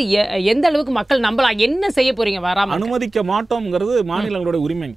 எந்த அளவுக்கு மக்கள் நம்பலாம்? என்ன செய்ய போறீங்க? வராம. அனுமதிக்க மாட்டோம்ங்கிறது மாநிலங்களோட உரிமை.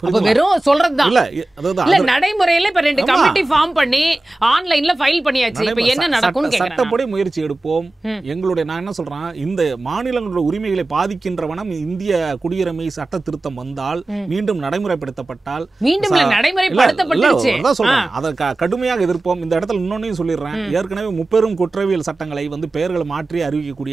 அப்ப வெறும் சொல்றதுதான். இல்ல நடைமுறையில இப்ப ரெண்டு. கமிட்டி ஃபார்ம் பண்ணி ஆன்லைன்ல ஃபைல் பண்ணியாச்சு. இப்ப என்ன கேக்குறேன் சட்டப்படி முயற்சி எடுப்போம். எங்களுடைய நான் என்ன சொல்றேன் இந்த மாநிலங்களோட உரிமைகளை பாதிக்கின்றவனம் இந்திய குடியுரிமை சட்ட திருத்தம் வந்தால் மீண்டும் நடைமுறைப்படுத்தப்பட்டால் மீண்டும் இல்ல ச- நடைமுறைப்படுத்தப்பட்டுருச்சு. இல்ல, அதான் சொல்றேன். அதை கடுமையாக எதிர்ப்போம். இந்த இடத்துல இன்னொன்னையும் சொல்லிடுறேன். ஏற்கனவே முப்பெரும் குற்றவியல் சட்டங்களை வந்து பெயர்களை மாற்றி அறிவிக்கக்கூடிய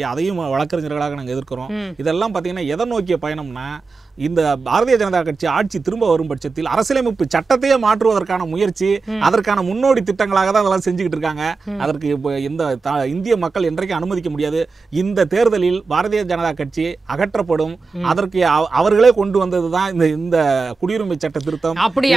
அதையும் வழக்கறிஞர்களாக நாங்க எதிர்க்கிறோம். இதெல்லாம் பாத்தீங்கன்னா எதை நோக்கிய பயணம்னா இந்த பாரதிய ஜனதா கட்சி ஆட்சி திரும்ப வரும் பட்சத்தில் அரசியலமைப்பு சட்டத்தையே மாற்றுவதற்கான முயற்சி அதற்கான முன்னோடி திட்டங்களாக தான் அதெல்லாம் செஞ்சுக்கிட்டு இருக்காங்க. அதற்கு இந்த இந்திய மக்கள் என்றைக்கும் அனுமதிக்க முடியாது. இந்த தேர்தலில் பாரதிய ஜனதா கட்சி அகற்றப்படும். அதற்கு அவ- அவர்களே கொண்டு வந்ததுதான் இந்த இந்த குடியுரிமை சட்ட திருத்தம். அப்படி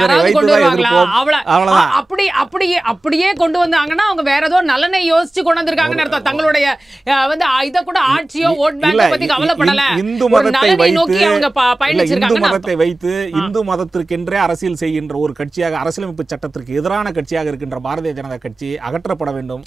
அவ்வளவுதான். அப்படி அப்படியே அப்படியே கொண்டு வந்தாங்கன்னா அவங்க வேற ஏதோ நலனை யோசிச்சு கொண்டு வந்திருக்காங்கன்னு அர்த்தம். தங்களுடைய வந்து இத கூட ஆட்சியோ ஓட் பேங்க் பத்தி கவலைப்படல. இந்து மதத்தை நோக்கி அவங்க இந்து மதத்தை வைத்து இந்து மதத்திற்கென்றே அரசியல் செய்கின்ற ஒரு கட்சியாக அரசியலமைப்பு சட்டத்திற்கு எதிரான கட்சியாக இருக்கின்ற பாரதிய ஜனதா கட்சி அகற்றப்பட வேண்டும்.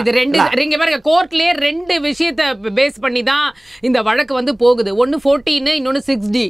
இது ரெண்டு பாருங்க கோர்ட்லயே ரெண்டு விஷயத்தை பேஸ் பண்ணி தான் இந்த வழக்கு வந்து போகுது. ஒன்னு 14 இன்னொன்னு சிக்ஸ் டி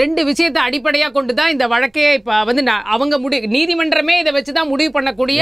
ரெண்டு விஷயத்தை அடிப்படையா கொண்டு தான் இந்த வழக்கே இப்ப வந்து அவங்க முடி நீதிமன்றமே இதை வச்சுதான் முடிவு பண்ணக்கூடிய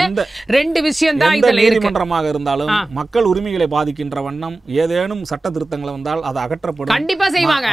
ரெண்டு விஷயம் தான் இதுல நீதிமன்றமாக இருந்தாலும் மக்கள் உரிமைகளை பாதிக்கின்ற வண்ணம் ஏதேனும் சட்ட திருத்தங்கள் வந்தால் அது அகற்றப்படும். கண்டிப்பா செய்வாங்க.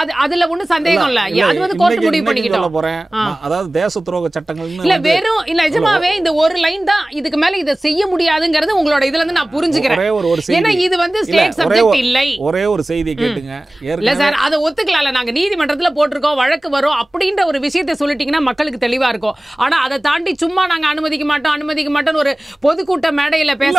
அது அதுல ஒண்ணும் சந்தேகம் இல்ல. அது வந்து கோர்ட் முடிவு பண்ணிக்கிட்டோம். போறேன். அதாவது தேச துரோக சட்டங்கள்னு இல்ல வெறும் இல்ல நிஜமாவே இந்த ஒரு லைன் தான் இதுக்கு மேல இதை செய்ய முடியாதுங்கிறது உங்களோட இதுல இருந்து நான் புரிஞ்சுக்கிறேன். செய்தி. ஏன்னா இது வந்து ஸ்டேட் சப்ஜெக்ட் இல்லை. ஒரே ஒரு செய்தியை கேட்டுங்க. இல்ல சார் அதை ஒத்துக்கலாம்ல. நாங்க நீதிமன்றத்துல போட்டிருக்கோம் வழக்கு வரும் அப்படின்ற ஒரு விஷயத்தை சொல்லிட்டீங்கன்னா மக்களுக்கு தெளிவா இருக்கும் ஆனா அதை தாண்டி சும்மா நாங்க அனுமதிக்க மாட்டோம் அனுமதிக்க மாட்டோம் ஒரு பொதுக்கூட்ட மேடையில பேசுற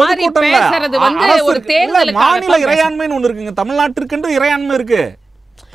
மாதிரி. பேசுறது வந்து ஒரு. இல்ல, மாநில இறையாண்மைன்னு ஒண்ணு இருக்குங்க தமிழ்நாட்டிற்கென்று இறையாண்மை இருக்கு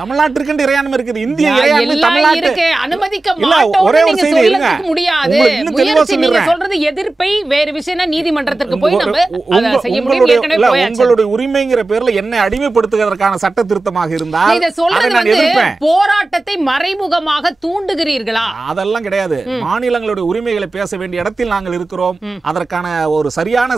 தமிழ்நாட்டிற்கென்று இறையாண்மை இருக்குது. இந்திய இறையாண்மை அனுமதிக்க ஒரே ஒரு செய்தி இருங்க. முடியாது. முயற்சி நீங்க சொல்லிடுறேன். சொல்றது எதிர்ப்பை வேறு விஷயம்னா நீதிமன்றத்திற்கு போய் உங்க- நம்ம உங்க- அதை செய்ய முடியும். உங்களுடைய- ஏற்கனவே இல்ல, போயாச்சு. உங்களுடைய உரிமைங்கிற பேர்ல என்னை அடிமைப்படுத்துவதற்கான சட்ட திருத்தமாக இருந்தால் இதை அதை சொல்றது நான் வந்து எதிர்ப்பேன். போராட்டத்தை மறைமுகமாக தூண்டுகிறீர்களா? அதெல்லாம் கிடையாது. மாநிலங்களுடைய உரிமைகளை பேச வேண்டிய இடத்தில் நாங்கள் இருக்கிறோம். அதற்கான ஒரு சரியான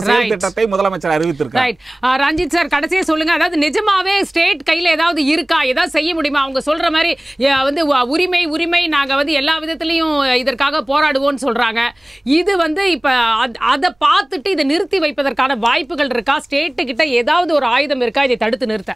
செயல். திட்டத்தை முதலமைச்சர் அறிவித்திருக்கார். ரஞ்சித் சார் கடைசியா சொல்லுங்க. அதாவது நிஜமாவே ஸ்டேட் கையில ஏதாவது இருக்கா? ஏதாவது செய்ய முடியுமா? அவங்க சொல்ற மாதிரி வந்து உரிமை உரிமை நாங்க வந்து எல்லா விதத்திலையும் இதற்காக போராடுவோம்னு சொல்றாங்க. இது வந்து இப்ப அத- அதை பார்த்துட்டு இதை நிறுத்தி வைப்பதற்கான வாய்ப்புகள் இருக்கா? ஸ்டேட்டு கிட்ட ஏதாவது ஒரு ஆயுதம் இருக்கா? இதை தடுத்து நிறுத்த.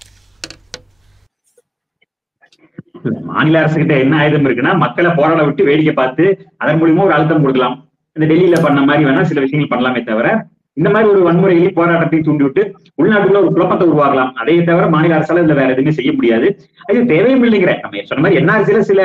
மாநில அரசு கிட்ட என்ன ஆயுதம் இருக்குன்னா மக்களை போராட விட்டு வேடிக்கை பார்த்து அதன் மூலியமா ஒரு அழுத்தம் கொடுக்கலாம். இந்த டெல்லியில பண்ண மாதிரி வேணா சில விஷயங்கள் பண்ணலாமே தவிர இந்த மாதிரி ஒரு வன்முறையை போராட்டத்தை தூண்டிவிட்டு உள்நாட்டுக்குள்ள ஒரு குழப்பத்தை உருவாக்கலாம். அதை தவிர மாநில அரசால இதுல வேற எதுவுமே செய்ய முடியாது. அது தேவையும் இல்லைங்கிற நம்ம சொன்ன மாதிரி என்ஆர்சியில சில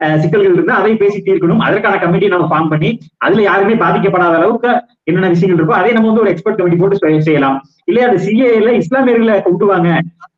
அஹ், சிக்கல்கள் இருந்தா அதை பேசி தீர்க்கணும். அதற்கான கமிட்டி நம்ம ஃபார்ம் பண்ணி அதுல யாருமே பாதிக்கப்படாத அளவுக்கு என்னென்ன விஷயங்கள் இருக்கோ அதை நம்ம வந்து ஒரு எக்ஸ்பர்ட் கமிட்டி போட்டு செய்யலாம். இல்லையா அந்த சிஏல இஸ்லாமியர்களை கொண்டுவாங்க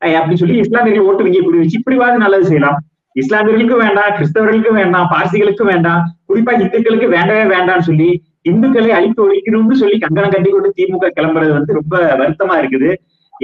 அஹ், அப்படின்னு சொல்லி இஸ்லாமியர்கள் ஓட்டு வங்கியை கூடி வச்சு இப்படிவாது நல்லது செய்யலாம். இஸ்லாமியர்களுக்கும் வேண்டாம் கிறிஸ்தவர்களுக்கும் வேண்டாம் பார்சிகளுக்கும் வேண்டாம். குறிப்பா இந்துக்களுக்கு வேண்டவே வேண்டாம்னு சொல்லி இந்துக்களை அழித்து ஒழிக்கணும்னு சொல்லி கங்கணம் கட்டி கொண்டு திமுக கிளம்புறது வந்து ரொம்ப வருத்தமா இருக்குது.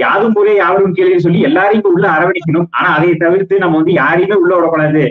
யாதும் போலே யாரும் கேள்வி சொல்லி எல்லாரையும் உள்ள அரவணைக்கணும். ஆனா அதை தவிர்த்து நம்ம வந்து யாரையுமே உள்ள விடக்கூடாது.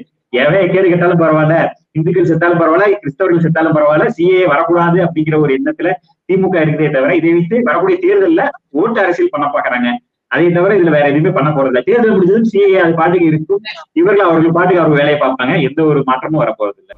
எவன் கேடு கேட்டாலும் பரவாயில்ல. இந்துக்கள் செத்தாலும் பரவாயில்ல கிறிஸ்தவர்கள் செத்தாலும் பரவாயில்ல சிஏ வரக்கூடாது அப்படிங்கிற ஒரு எண்ணத்துல திமுக இருக்குதே தவிர இதை வைத்து வரக்கூடிய தேர்தல்ல ஓட்டு அரசியல் பண்ண பாக்குறாங்க அதே தவிர இதுல வேற எதுவுமே பண்ண போறது தேர்தல் முடிஞ்சதும் சிஏ அது பாட்டுக்கு இருக்கும். இவர்கள் அவர்கள் பாட்டுக்கு அவர் வேலையை பார்ப்பாங்க. எந்த ஒரு மாற்றமும் வரப்போறது இல்லை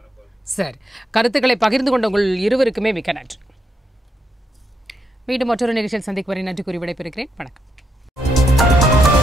சரி. கருத்துக்களை பகிர்ந்து கொண்ட உங்கள் இருவருக்குமே மிக்க நன்றி. மீண்டும் மற்றொரு நிகழ்ச்சியில் சந்திக்கும் வரை நன்றி கூறி விடைபெறுகிறேன். வணக்கம்.